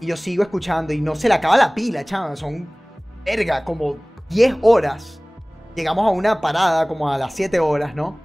Y yo sigo escuchando y no se le acaba la pila, chaval. Son, verga, como 10 horas. Llegamos a una parada como a las 7 horas, ¿no?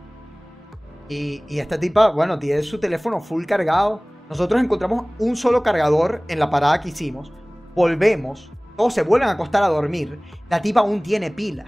Y, esta tipa, bueno, tiene su teléfono full cargado. Nosotros encontramos un solo cargador en la parada que hicimos. Volvemos, todos se vuelven a acostar a dormir. La tipa aún tiene pila.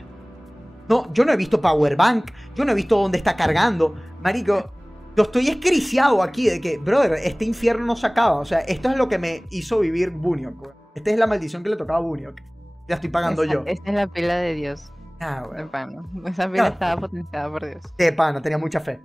No, yo no he visto powerbank, yo no he visto dónde está cargando. Marico, yo estoy escriciado aquí de que, brother, este infierno no se acaba. O sea, esto es lo que me hizo vivir Bunyok. weón. Esta es la maldición que le tocaba a Bunyok. La estoy pagando yo. Esa es la pila de Dios. Ah, de weón. pana. Esa pila No. estaba potenciada por Dios. De pana, tenía mucha fe.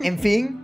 En fin,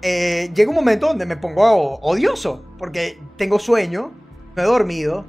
eh, llega un momento donde me pongo odioso, porque tengo sueño, no he dormido,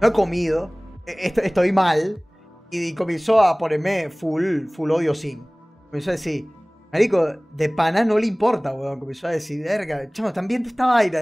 no he comido, e- est- estoy mal, y comienzo a ponerme full, full odiosín. Comienzo a decir, marico, de pana no le importa, weón. Comienzo a decir, verga, chamo, están viendo esta vaina.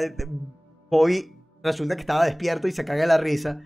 Voy, resulta que estaba despierto y se caga de la risa.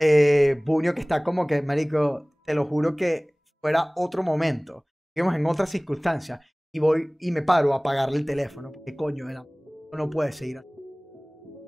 Eh, Buño que está como que, marico, te lo juro que fuera otro momento, digamos en otras circunstancias, y voy y me paro a apagarle el teléfono, porque coño, era, no puede seguir así.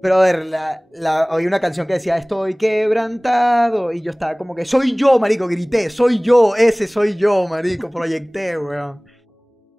Ver, la, la- oí una canción que decía, estoy quebrantado, y yo estaba como que, soy yo, marico, grité, soy yo, ese soy yo, marico, proyecté, weón.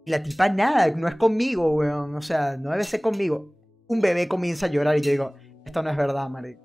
Y la tipa nada, no es conmigo, weón, o sea, no debe ser conmigo. Un bebé comienza a llorar y yo digo, esto no es verdad, marico.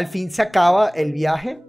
Al fin se acaba el viaje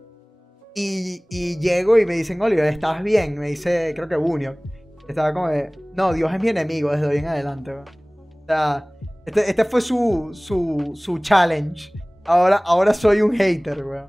y, llego y me dicen, Oliver, ¿estás bien? Me dice, creo que Bunio. Estaba como no, Dios es mi enemigo desde hoy en adelante, weón. O sea, este, este fue su, su, su challenge. Ahora, ahora soy un hater, weón.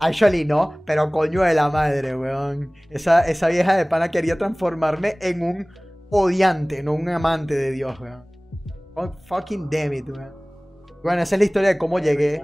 Actually no, pero coño de la madre, weón. Esa, esa vieja de pana quería transformarme en un odiante, no un amante de Dios, weón. Fuck- Fucking damn it, weón. Bueno, esa es la historia de cómo llegué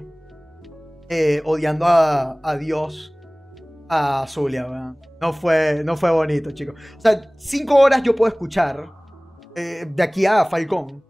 eh, odiando a, a Dios a Zulia. No fue, no fue bonito, chicos. O sea, cinco horas yo puedo escuchar eh, de aquí a Falcón.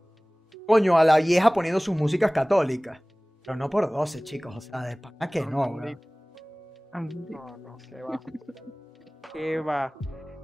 Coño, a la vieja poniendo sus músicas católicas. Pero no por 12, chicos. O sea, de pana que no. No, no, que va. Que va.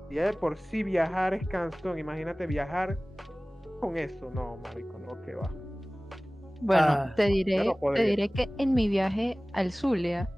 Ya de por sí viajar es cansón. Imagínate viajar con eso. No, marico, no, que va. Bueno, Ah, te diré, no te diré que en mi viaje al Zulia,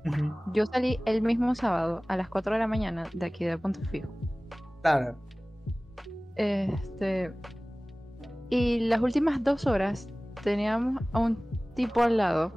yo salí el mismo sábado a las 4 de la mañana de aquí de Punto Fijo. Claro. Este. Y las últimas dos horas teníamos a un tipo al lado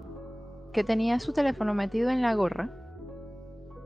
que tenía su teléfono metido en la gorra,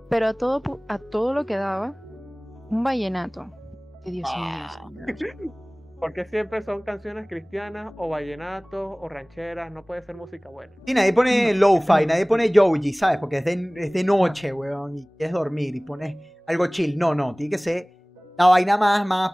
pero a todo, a todo lo que daba, un vallenato. Que Dios Ah. mío, señor. Porque siempre son canciones cristianas o vallenatos o rancheras, no puede ser música buena. Sí, nadie pone lo-fi, nadie pone Joji, ¿sabes? Porque es de, es de noche, weón, y quieres dormir y pones algo chill. No, no, tiene que ser la vaina más, más,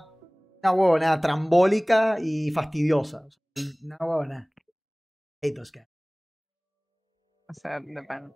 una huevona trambólica y fastidiosa. O sea, Una huevona. Hate those guys. O sea, de pan.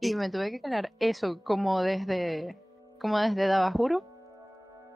Y me tuve que calar eso como desde, como desde Dabajuro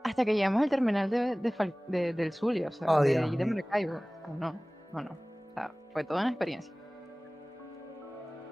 hasta que llegamos al terminal de, de de- del Zulia, o sea, Oh, de, ahí de. Maracaibo. O no, no, no. O sea, fue toda una experiencia.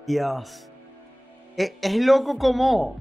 Dios. E- Es, loco como,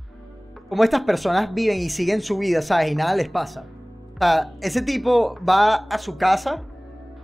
como estas personas viven y siguen su vida, ¿sabes? Y nada les pasa. O sea, ese tipo va a su casa,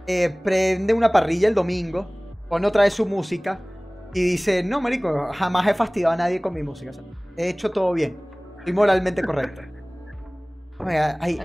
eh, prende una parrilla el domingo, pone otra vez su música y dice, no, marico, jamás he fastidiado a nadie con mi música. o sea, he hecho todo bien. Soy moralmente correcto. Ay,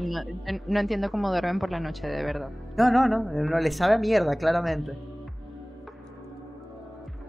No, entiendo cómo duermen por la noche, de verdad. no, no, no, no le sabe a mierda, claramente.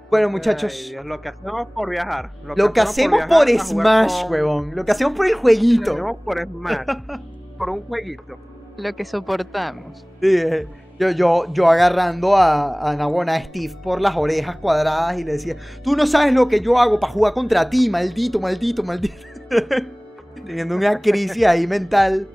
Bueno, muchachos. Ay, Dios, lo que hacemos por viajar. Lo que hacemos por viajar Smash, con- huevón. Lo que hacemos por el Lo que jueguito. hacemos por Smash. por un jueguito. Lo que soportamos. Sí, eh, yo, yo, yo agarrando a, a Nabona, a Steve por las orejas cuadradas y le decía, tú no sabes lo que yo hago para jugar contra ti, maldito, maldito, maldito. Teniendo una crisis ahí mental.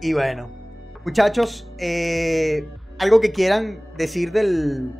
Y bueno, muchachos, eh, algo que quieran decir del,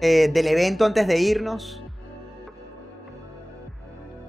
eh, del evento antes de irnos.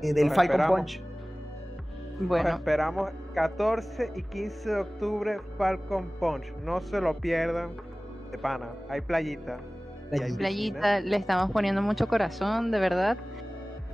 Eh, del Nos Falcon esperamos. Punch. Nos Bueno, esperamos 14 y 15 de octubre Falcon Punch. No se lo pierdan. De pana. Hay playita. y hay playita, le estamos poniendo mucho corazón, de verdad.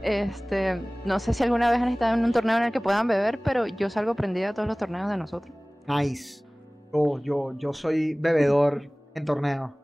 Este, no sé si alguna vez han estado en un torneo en el que puedan beber, pero yo salgo prendida a todos los torneos de nosotros. Nice. Yo, yo, yo soy bebedor en torneo.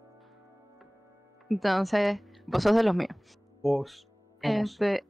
Entonces, vos sos de los míos. Vos. Este,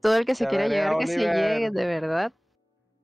todo el que se Ya quiera llegar, que se llegue, de verdad.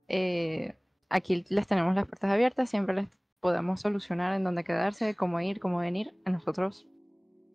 Eh, aquí les tenemos las puertas abiertas, siempre les podemos solucionar en dónde quedarse, cómo ir, cómo venir. A nosotros,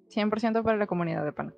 100% para la comunidad de pana.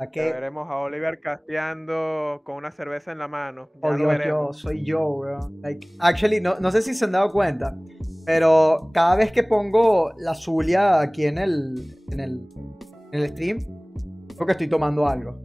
¿A Ya qué? veremos a Oliver casteando con una cerveza en la mano. Ya Oh, lo Dios, yo, soy yo, weón. Like, actually, no, no sé si se han dado cuenta, pero cada vez que pongo la Zulia aquí en el, en el, en el stream, creo que estoy tomando algo.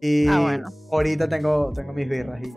Y Ah, bueno. ahorita tengo, tengo mis birras y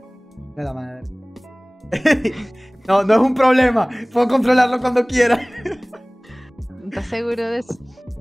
me da madre. no, no es un problema. Puedo controlarlo cuando quiera. ¿Estás seguro de eso?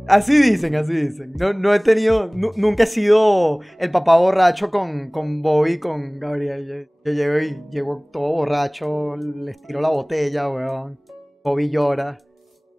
Así dicen, así dicen. No, no he tenido, nu- nunca he sido el papá borracho con, con Bobby, con Gabriel. Yo, yo llego y llego todo borracho, les tiro la botella, weón. Bobby llora.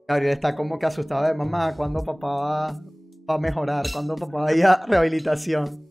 Gabriel está como que asustado de mamá, ¿cuándo papá va, va a mejorar? ¿Cuándo papá va a ir a rehabilitación?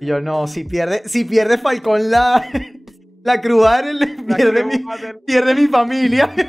Y yo, no, si pierde, si pierde Falcón la, la cruda, él La pierde, mi, pierde mi familia.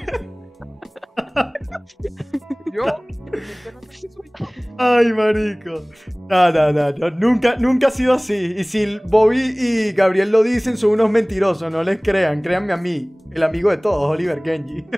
Yo, definitivamente soy yo. Ay, marico. No, no, no, no, Nunca, nunca ha sido así. Y si Bobby y Gabriel lo dicen, son unos mentirosos. No les crean. Créanme a mí, el amigo de todos, Oliver Genji.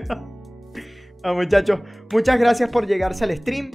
Ah, muchachos, muchas gracias por llegarse al stream.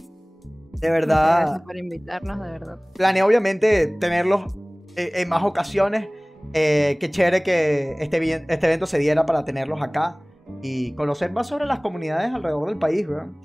De verdad, gracias por invitarnos, de verdad. planeo obviamente tenerlos eh, en más ocasiones. Eh, qué chévere que este, bien- este evento se diera para tenerlos acá y conocer más sobre las comunidades alrededor del país, weón.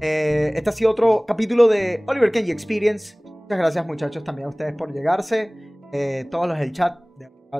Eh, este ha sido otro capítulo de Oliver Kenji Experience. Muchas gracias, muchachos, también a ustedes por llegarse. Eh, todos los del chat.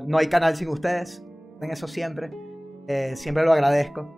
No hay canal sin ustedes. En eso siempre. Eh, siempre lo agradezco.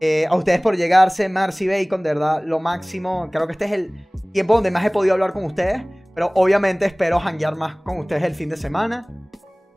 Eh, a ustedes por llegarse, Marcy Bacon, de verdad, lo máximo. Creo que este es el tiempo donde más he podido hablar con ustedes. Pero obviamente espero hanguear más con ustedes el fin de semana.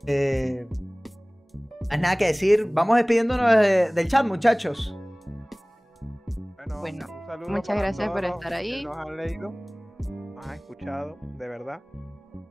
Eh, nada que decir. Vamos despidiéndonos de- del chat, muchachos. Bueno, Bueno, un saludo muchas gracias por estar ahí. Nos han leído, nos han escuchado, de verdad.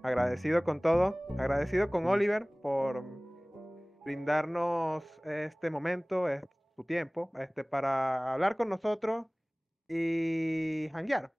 Agradecido con todo. Agradecido con Oliver por brindarnos este momento, es- su tiempo, este, para hablar con nosotros y hanguear.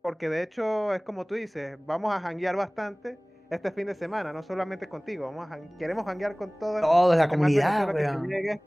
Porque de hecho es como tú dices, vamos a hanguear bastante este fin de semana, no solamente contigo. Vamos a, queremos hanguear con toda Toda la comunidad, que llegue,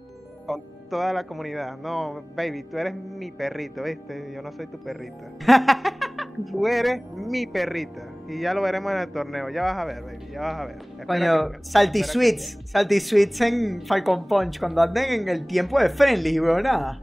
con toda la comunidad. No, baby, tú eres mi perrito, ¿viste? Yo no soy tu perrita. tú eres mi perrita. Y ya lo veremos en el torneo. Ya vas a ver, baby, ya vas a ver. Espera Coño, que- Salty que- Sweets. Salty Sweets en Falcon Punch. Cuando anden en el tiempo de Friendly, weón. nada.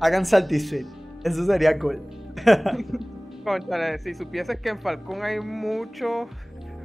Hagan Salty Sweet. Eso sería cool. Cónchale, si supieses que en Falcón hay mucho,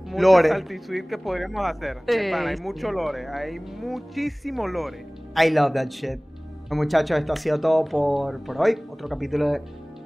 mucho Lore. saltisuit que podríamos hacer. Hay sí. mucho lore, hay muchísimo lore. I love that shit. Bueno, muchachos, esto ha sido todo por, por hoy. Otro capítulo de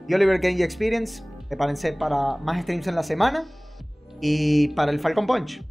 The Oliver Game Experience. Prepárense para más streams en la semana. Y para el Falcon Punch.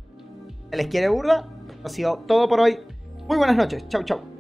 Se les quiere burda. Esto ha sido todo por hoy. Muy buenas noches. Chau, chau.